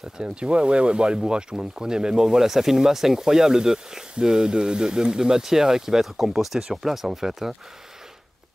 Ça tient. Tu vois, ouais, ouais. Bon, les bourrages, tout le monde connaît, mais bon, voilà, ça fait une masse incroyable de, de, de, de- de- de matière hein, qui va être compostée sur place, en fait. hein.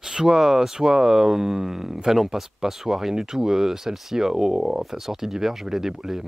Soit, soit, euh, enfin non, pas, soit, rien du tout. euh, Celle-ci, euh, enfin, sortie d'hiver, je vais les, les,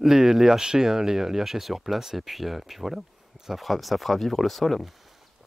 les, les hacher, hein, les, les hacher sur place, et puis, euh, puis voilà, ça fera, ça fera vivre le sol.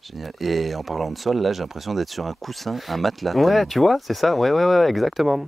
Génial. Et en parlant de sol, là, j'ai l'impression d'être sur un coussin, un matelas. Ouais, tellement. tu vois, c'est ça, ouais, ouais, ouais, exactement.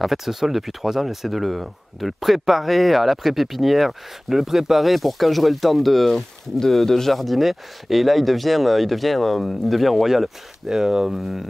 En fait, ce sol, depuis trois ans, j'essaie de le, de le préparer à l'après-pépinière, de le préparer pour quand j'aurai le temps de, de, de jardiner. Et là, il devient, euh, il devient, euh, il devient royal. Euh,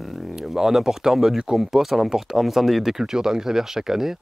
en apportant bah, du compost, en, en faisant des, des cultures d'engrais verts chaque année.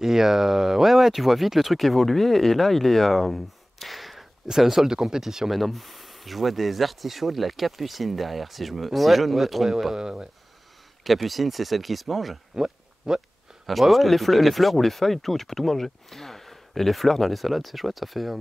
Et euh, ouais, ouais, tu vois vite le truc évoluer. Et là, il est. euh, c'est un sol de compétition maintenant. Je vois des artichauts de la capucine derrière, si je, me, si je ne me trompe ouais, pas. Capucine, c'est celle qui se mange? Ouais, ouais. Enfin, les, fleurs, les capucines- fleurs ou les feuilles, tout, tu peux tout manger. Et les fleurs dans les salades, c'est chouette, ça fait. euh,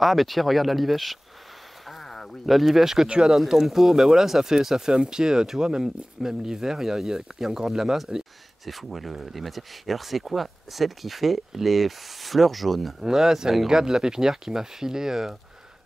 Ah, mais tiens, regarde la livèche. Ah oui. La livèche que Tu tu as dans ton pot, ben voilà, ça fait, ça fait un pied, euh, tu vois, même, même l'hiver, il y a, il y a- il y a encore de la masse. C'est fou, ouais, le- les matières. Et alors, c'est quoi celle qui fait les fleurs jaunes? Ouais, c'est un grande. gars de la pépinière qui m'a filé. euh,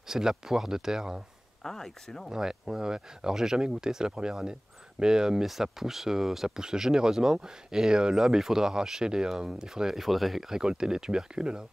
C'est de la poire de terre. hein. Ah, excellent. Ouais, ouais, ouais. Alors j'ai jamais goûté, c'est la première année. Mais, euh, mais ça, pousse, euh, ça pousse généreusement. Et euh, là, ben, il faudra arracher les. euh, il, faudrait, il faudrait ré- récolter les tubercules là.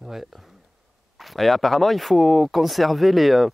Ouais. Et apparemment, il faut conserver les, euh,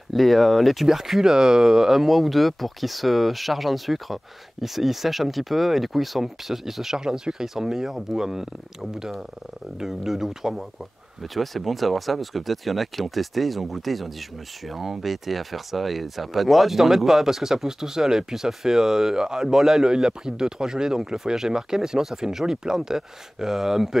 les, euh, les tubercules euh, un mois ou deux pour qu'ils se chargent en sucre. Ils, se- ils sèchent un petit peu et du coup, ils, sont, ils se- ils se chargent en sucre et ils sont meilleurs au bout, euh, au bout d'un, de, de deux ou trois mois. Quoi. Mais tu vois, c'est bon de savoir ça parce que peut-être qu'il y en a qui ont testé, ils ont goûté, ils ont dit Je me suis embêté à faire ça et ça n'a pas de Ouais, tu t'embêtes pas parce que ça pousse tout seul et puis ça fait. euh, ah, bon, là, il a pris 2-3 gelées donc le feuillage est marqué, mais sinon, ça fait une jolie plante, hein. Euh, un peu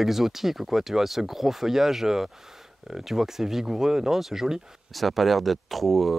exotique, quoi. Tu vois, ce gros feuillage, euh, tu vois que c'est vigoureux. Non, c'est joli. Ça n'a pas l'air d'être trop,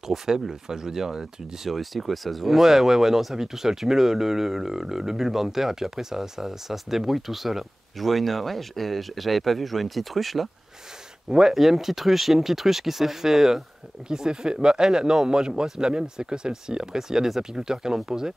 trop faible. Enfin, je veux dire, tu dis c'est rustique, ouais, ça se voit. Ouais, ça. ouais, ouais, non, ça vit tout seul. Tu mets le, le, le, le- le bulbe en terre et puis après, ça, ça, ça se débrouille tout seul. Je vois une. Ouais, euh, j'avais pas vu, je vois une petite ruche là. Ouais, il y a une petite ruche, il y a une petite ruche qui s'est fait, euh, qui s'est fait. Bah elle, non, moi, moi, c'est- la mienne, c'est que celle-ci. Après, s'il y a des apiculteurs qui en ont posé.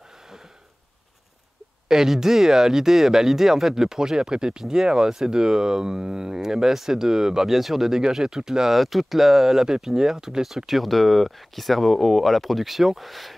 Et l'idée, euh, l'idée, bah, l'idée, en fait, le projet après pépinière, c'est de, euh, ben, c'est de, bah, bien sûr, de dégager toute la, toute la, la pépinière, toutes les structures de, qui servent au- au- à la production,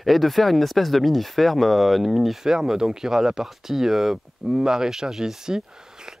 et de faire une espèce de mini ferme, une mini ferme. Donc, il y aura la partie euh, maraîchage ici,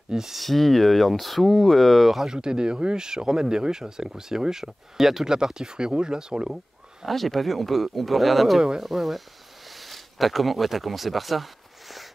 ici euh, et en dessous, euh, rajouter des ruches, remettre des ruches, 5 ou 6 ruches. Il y a toute la partie fruits rouges là sur le haut. Ah, j'ai pas vu. On peut, on peut Ouais, regarder un ouais, petit peu. ouais, ouais, ouais. T'as commencé par ça?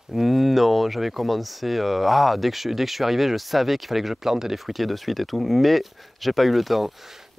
Non, j'avais commencé. euh, ah, dès que, je, dès que je suis arrivé, je savais qu'il fallait que je plante des fruitiers de suite et tout, mais j'ai pas eu le temps.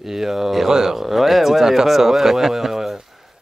Et, euh, Erreur. Ouais, ouais, erreur, ouais, après. ouais, ouais, ouais, ouais.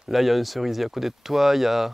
Là, il y a un cerisier à côté de toi, il y a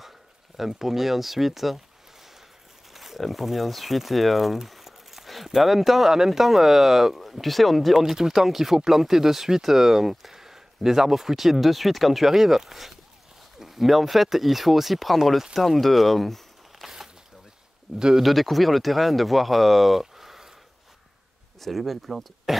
un pommier ensuite. Un pommier ensuite et. euh, Mais en même temps, en même temps euh, tu sais, on dit, on dit tout le temps qu'il faut planter de suite euh, les arbres fruitiers de suite quand tu arrives. Mais en fait, il faut aussi prendre le temps de, de, de découvrir le terrain, de voir, euh, Salut, belle plante.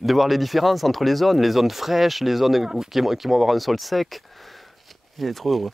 de voir les différences entre les zones, les zones fraîches, les zones qui, vont- qui vont avoir un sol sec. Il est trop heureux.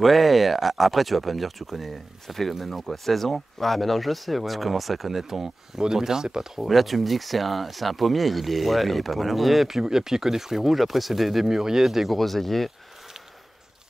Ouais, après, tu vas pas me dire que tu connais. Ça fait maintenant quoi 16 ans Ah, maintenant je sais, ouais. Tu ouais. commences à connaître ton. Mais au début, terrain je sais pas trop. Mais là, tu me dis que c'est un, pommier. Il est, Ouais, lui, il est pas pommier, malheureux. Et puis, et puis que des fruits rouges. Après, c'est des, des mûriers, des groseilliers,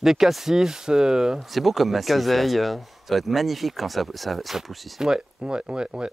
des cassis, euh, C'est beau comme massif. caseilles. euh. Ça va être magnifique quand ça, ça, ça pousse ici. Ouais, ouais, ouais, ouais.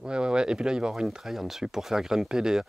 Ouais, ouais, ouais. Et puis là, il va y avoir une treille en dessus pour faire grimper les,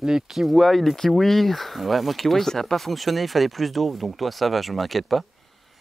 les kiwis, les kiwis. Ouais, moi, kiwi, ça n'a pas fonctionné. Il fallait plus d'eau. Donc, toi, ça va, je m'inquiète pas.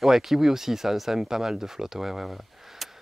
Ouais, kiwi aussi, ça, ça aime pas mal de flotte. Ouais, ouais, ouais.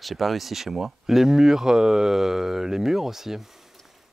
J'ai pas réussi chez moi. Les murs, euh, les murs aussi.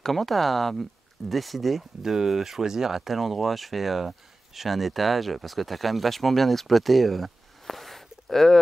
Comment tu as décidé de choisir à tel endroit je fais, euh, je fais un étage Parce que tu as quand même vachement bien exploité. euh.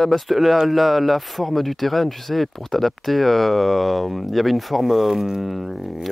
Bah, la, la- la forme du terrain, tu sais, pour t'adapter, il y avait une forme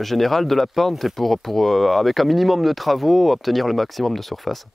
générale de la pente et pour, pour, avec un minimum de travaux, obtenir le maximum de surface.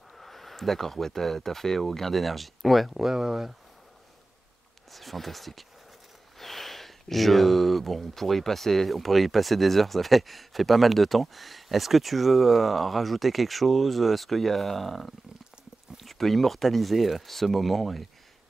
D'accord, ouais, tu as, fait au gain d'énergie. Ouais, ouais, ouais, ouais. C'est fantastique. Je, bon, on pourrait, y passer, on pourrait y passer des heures, ça fait, fait pas mal de temps. Est-ce que tu veux rajouter quelque chose? Est-ce qu'il y a... Tu peux immortaliser ce moment et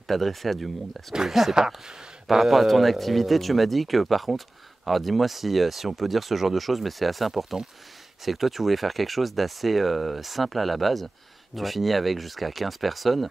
t'adresser à du monde? Est-ce que je sais pas Par rapport à ton activité, tu m'as dit que par contre, alors dis-moi si, si, on peut dire ce genre de choses, mais c'est assez important. C'est que toi, tu voulais faire quelque chose d'assez simple à la base. Tu finis avec jusqu'à 15 personnes.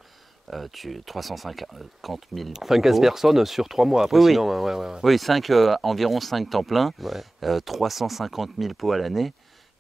Euh, tu, 350 000 Enfin 15 personnes sur 3 mois après oui, sinon, oui. oui 5, euh, environ 5 temps plein, 350 000 pots à l'année.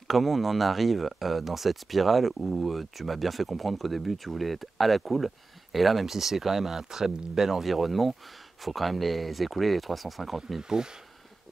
Comment on en arrive euh, dans cette spirale où tu m'as bien fait comprendre qu'au début tu voulais être à la cool? Et là même si c'est quand même un très bel environnement, il faut quand même les écouler les 350 000 pots.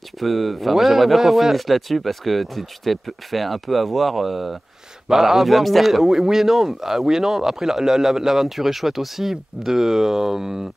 Tu peux, j'aimerais bien qu'on finisse là-dessus parce que tu t'es fait un peu avoir euh, bah, la du hamster. Oui, oui, et non, ah, oui et non. Après, l'aventure est chouette aussi. De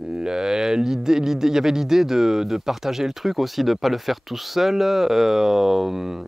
euh, l'idée, l'idée, il y avait l'idée de, de, partager le truc aussi, de ne pas le faire tout seul. Euh,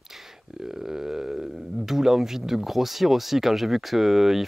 d'où l'envie de grossir aussi quand j'ai vu que il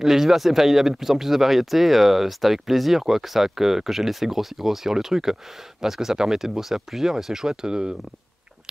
les vivaces, enfin, il y avait de plus en plus de variétés, euh, c'était avec plaisir quoi, que, que, j'ai laissé grossir, le truc, parce que ça permettait de bosser à plusieurs et c'est chouette.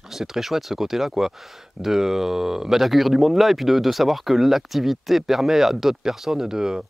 c'est très chouette ce côté-là, quoi, de, bah, d'accueillir du monde là et puis de, de savoir que l'activité permet à d'autres personnes de,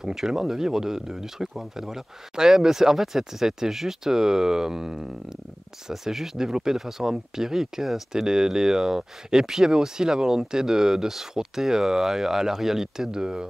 ponctuellement de vivre du truc en fait voilà en fait ça a juste euh, ça s'est juste développé de façon empirique hein. c'était les, euh, et puis il y avait aussi la volonté de, se frotter euh, à, la réalité de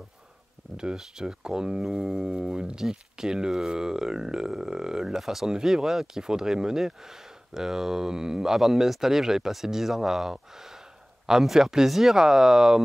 ce qu'on nous dit qu'est le, la façon de vivre hein, qu'il faudrait mener avant de m'installer j'avais passé dix ans à à me faire plaisir, à,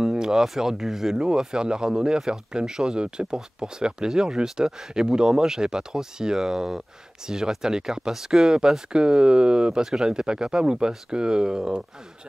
faire du vélo, à faire de la randonnée, à faire plein de choses tu sais, pour, pour se faire plaisir juste. Et au bout d'un moment, je ne savais pas trop si, euh, si je restais à l'écart parce que, parce que, parce que j'en étais pas capable ou parce que...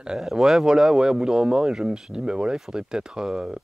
Ah, hein, ouais, voilà, ouais, au bout d'un moment, je me suis dit, ben voilà, il faudrait peut-être... Euh,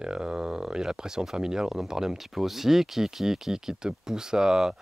euh, il y a la pression familiale, on en parlait un petit peu aussi, qui, qui, qui, qui te pousse à,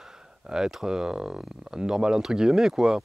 à être normal entre guillemets quoi.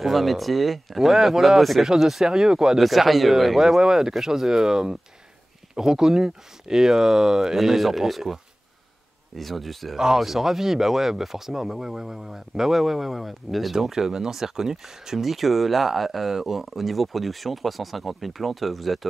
Trouve un euh, métier. Ouais, voilà, c'est quelque chose de sérieux, quoi. De, sérieux, ouais, ouais, ouais, ouais, de quelque chose de euh, reconnu. Et, euh, Maintenant, ils en pensent quoi ils ont dû. ah, ils sont ravis, bah ouais, bah forcément, bah ouais, ouais, ouais, ouais, bah ouais, ouais, ouais, ouais, bien Et donc maintenant c'est reconnu. Tu me dis que là, au, niveau production, 350 000 plantes, vous êtes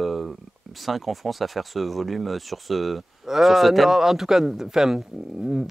5 en France à faire ce volume sur ce, euh, non, en tout cas,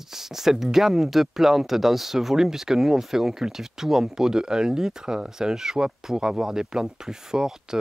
cette gamme de plantes dans ce volume, puisque nous on, fait, on cultive tout en pot de 1 litre, c'est un choix pour avoir des plantes plus fortes.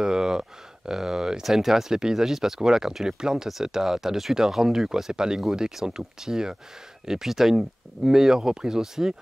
Euh, euh, ça intéresse les paysagistes parce que voilà, quand tu les plantes, tu as, de suite un rendu, quoi. c'est pas les godets qui sont tout petits. et puis tu as une meilleure reprise aussi.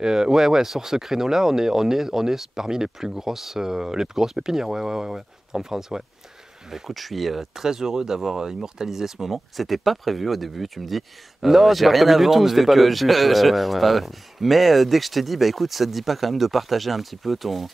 ouais, ouais, sur ce créneau-là, on est, on, est, on est parmi les plus grosses, les plus grosses pépinières ouais, ouais, ouais, en France. Ouais. Bah, écoute, je suis euh, très heureux d'avoir euh, immortalisé ce moment. C'était pas prévu au début, tu me dis. Euh, non, j'ai rien à du tout, c'était pas que je, Mais dès que je t'ai dit, bah écoute, ça te dit pas quand même de partager un petit peu ton,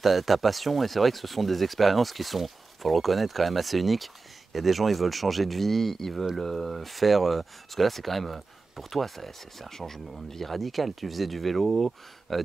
ta, passion. Et c'est vrai que ce sont des expériences qui sont, faut le reconnaître, quand même assez uniques. Il y a des gens, ils veulent changer de vie, ils veulent faire. parce que là, c'est quand même pour toi, c'est un changement de vie radical. Tu faisais du vélo,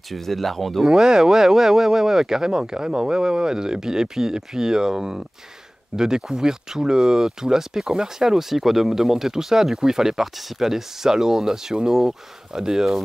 tu faisais de la rando. Ouais, ouais, ouais, ouais, ouais, ouais, carrément, carrément. Ouais, ouais, ouais. Et puis, et puis, et puis de découvrir tout tout l'aspect commercial aussi, quoi, de, monter tout ça. Du coup, il fallait participer à des salons nationaux, à des euh,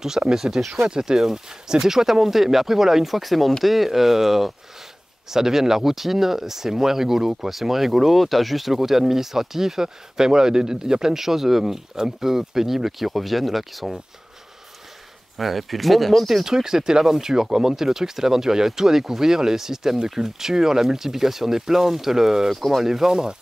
tout ça. Mais c'était chouette, c'était euh, chouette à monter. Mais après voilà, une fois que c'est monté, euh, ça devient de la routine, c'est moins rigolo, quoi. C'est moins rigolo. tu as juste le côté administratif. Enfin voilà, il y a plein de choses un peu pénibles qui reviennent là, qui sont monter le truc, c'était l'aventure. Quoi. Monter le truc, c'était l'aventure. Il y avait tout à découvrir, les systèmes de culture, la multiplication des plantes, le... comment les vendre.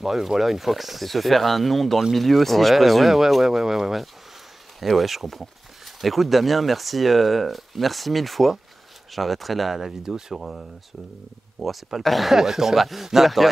voilà, une fois que c'est Se faire un nom dans le milieu aussi, je présume. Ouais, ouais, ouais, ouais, ouais, ouais. Et ouais, je comprends. Écoute, Damien, merci, euh, merci mille fois. J'arrêterai la, vidéo sur euh, ce. Oh, c'est pas le point. attends, va. Non, attends,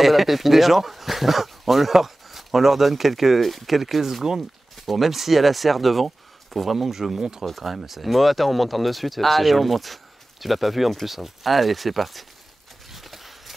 les gens, on leur, on leur donne quelques, quelques secondes. Bon, même s'il y a la serre devant, faut vraiment que je montre quand même. Moi, attends, on monte en dessus. Allez, on monte. Tu l'as pas vu en plus. Hein. Allez, c'est parti.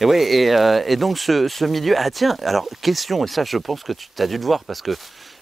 Et oui, euh, et, donc ce, milieu. Ah tiens, alors question, et ça je pense que tu as dû le voir parce que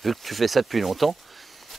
vu que tu fais ça depuis longtemps,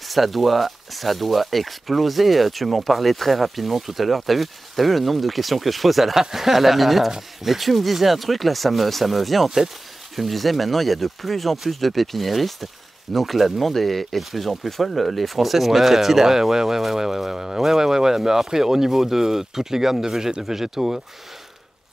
ça doit, ça doit exploser. Tu m'en parlais très rapidement tout à l'heure. Tu as, vu, as vu le nombre de questions que je pose à la, à la minute Mais tu me disais un truc, là, ça me, ça me vient en tête. tu me disais maintenant il y a de plus en plus de pépiniéristes. Donc la demande est, est de plus en plus folle. Les Français se Ouais, mettraient-ils à. ouais, ouais, ouais, ouais, ouais, ouais, ouais, ouais, ouais, ouais, ouais. Mais après, au niveau de toutes les gammes de végé- de végétaux,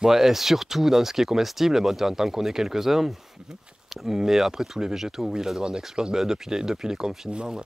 hein, et surtout dans ce qui est comestible, bon, t'en t'en connais quelques-uns. Mhm. Mais après, tous les végétaux, oui, la demande explose Ben, depuis, les, depuis les confinements. ouais.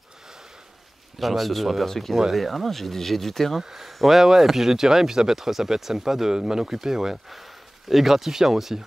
Les gens se sont de- aperçus qu'ils ouais. avaient. Ah non, j'ai du terrain. Ouais, ouais, et puis j'ai du terrain, et puis ça peut être, ça peut être sympa de m'en occuper, ouais. Et gratifiant aussi.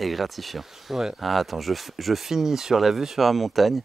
Et gratifiant. Ouais. Ah, attends, je, je finis sur la vue sur la montagne.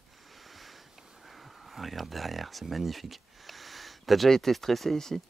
Regarde derrière, c'est magnifique. T'as déjà été stressé ici?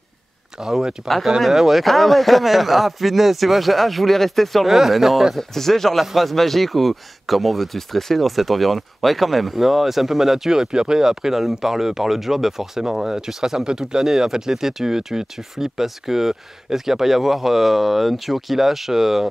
Ah ouais, tu parles Ah, quand, même, ouais, quand ah même. ouais, quand même. Ah punaise, tu vois, je, ah, je voulais rester sur le monde. Mais non, tu sais, genre la phrase magique où comment veux-tu stresser dans cet environnement? Ouais, quand même. Non, c'est un peu ma nature. Et puis après, après par, le, par le job, forcément, hein, tu stresses un peu toute l'année. En fait, l'été, tu, tu, tu flippes parce que est-ce qu'il va pas y avoir euh, un tuyau qui lâche euh,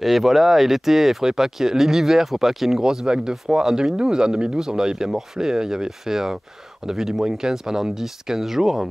Et voilà, et l'été, il faudrait pas qu'il y ait- l'hiver, il faut pas qu'il y ait une grosse vague de froid. En 2012, en 2012, on avait bien morflé. hein. Il y avait fait, euh, on avait eu du moins 15 pendant 10-15 jours.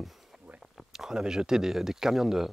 On avait jeté des, des camions de.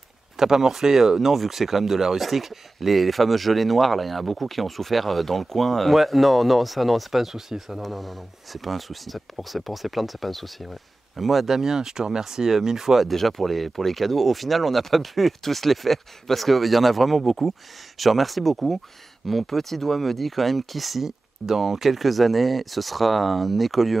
T'as pas morflé euh, Non, vu que c'est quand même de la rustique. Les, les fameuses gelées noires, là, il y en a beaucoup qui ont souffert euh, dans le coin. euh, Ouais, non, non, ça, non, c'est pas un souci, ça, non, non, non, non. C'est pas un souci. Pour ces, pour ces plantes, c'est pas un souci, ouais. Moi, Damien, je te remercie mille fois déjà pour les, pour les cadeaux. Au final, on n'a pas pu tous les faire parce qu'il y en a vraiment beaucoup. Je te remercie beaucoup. Mon petit doigt me dit quand même qu'ici, dans quelques années, ce sera un écolieu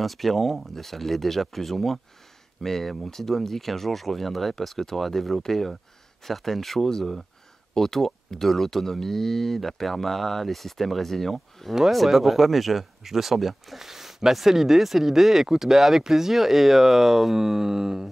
inspirant. Ça l'est déjà plus ou moins. Mais mon petit doigt me dit qu'un jour, je reviendrai parce que tu auras développé euh, certaines choses euh, autour de l'autonomie, la perma, les systèmes résilients. Ouais, je sais ouais, pas ouais. pourquoi, mais je, je le sens bien. Bah, c'est l'idée, c'est l'idée. Écoute, bah, avec plaisir. Et euh...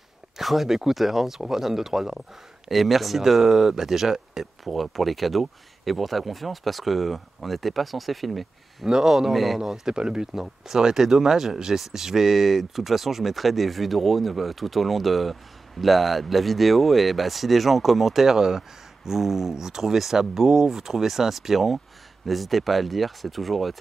ouais, bah, écoute, on se revoit dans 2-3 ans. Et merci de, bah déjà pour, pour les cadeaux et pour ta confiance parce que on n'était pas censé filmer. Non, non, Mais- non, non, c'était pas le but, non. Ça aurait été dommage. Je vais, de toute façon, je mettrai des vues drone euh, tout au long de, de la, de la vidéo. Et bah, si les gens en commentaire, euh, vous, vous trouvez ça beau, vous trouvez ça inspirant, n'hésitez pas à le dire. C'est toujours euh,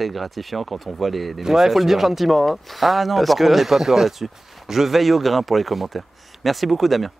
gratifiant quand on voit les, les Ouais, il faut le dire gentiment. Hein. Ah non, parce par que- contre, n'aie pas peur là-dessus. Je veille au grain pour les commentaires. Merci beaucoup, Damien.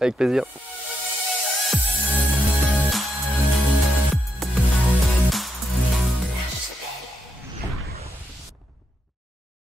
Avec plaisir.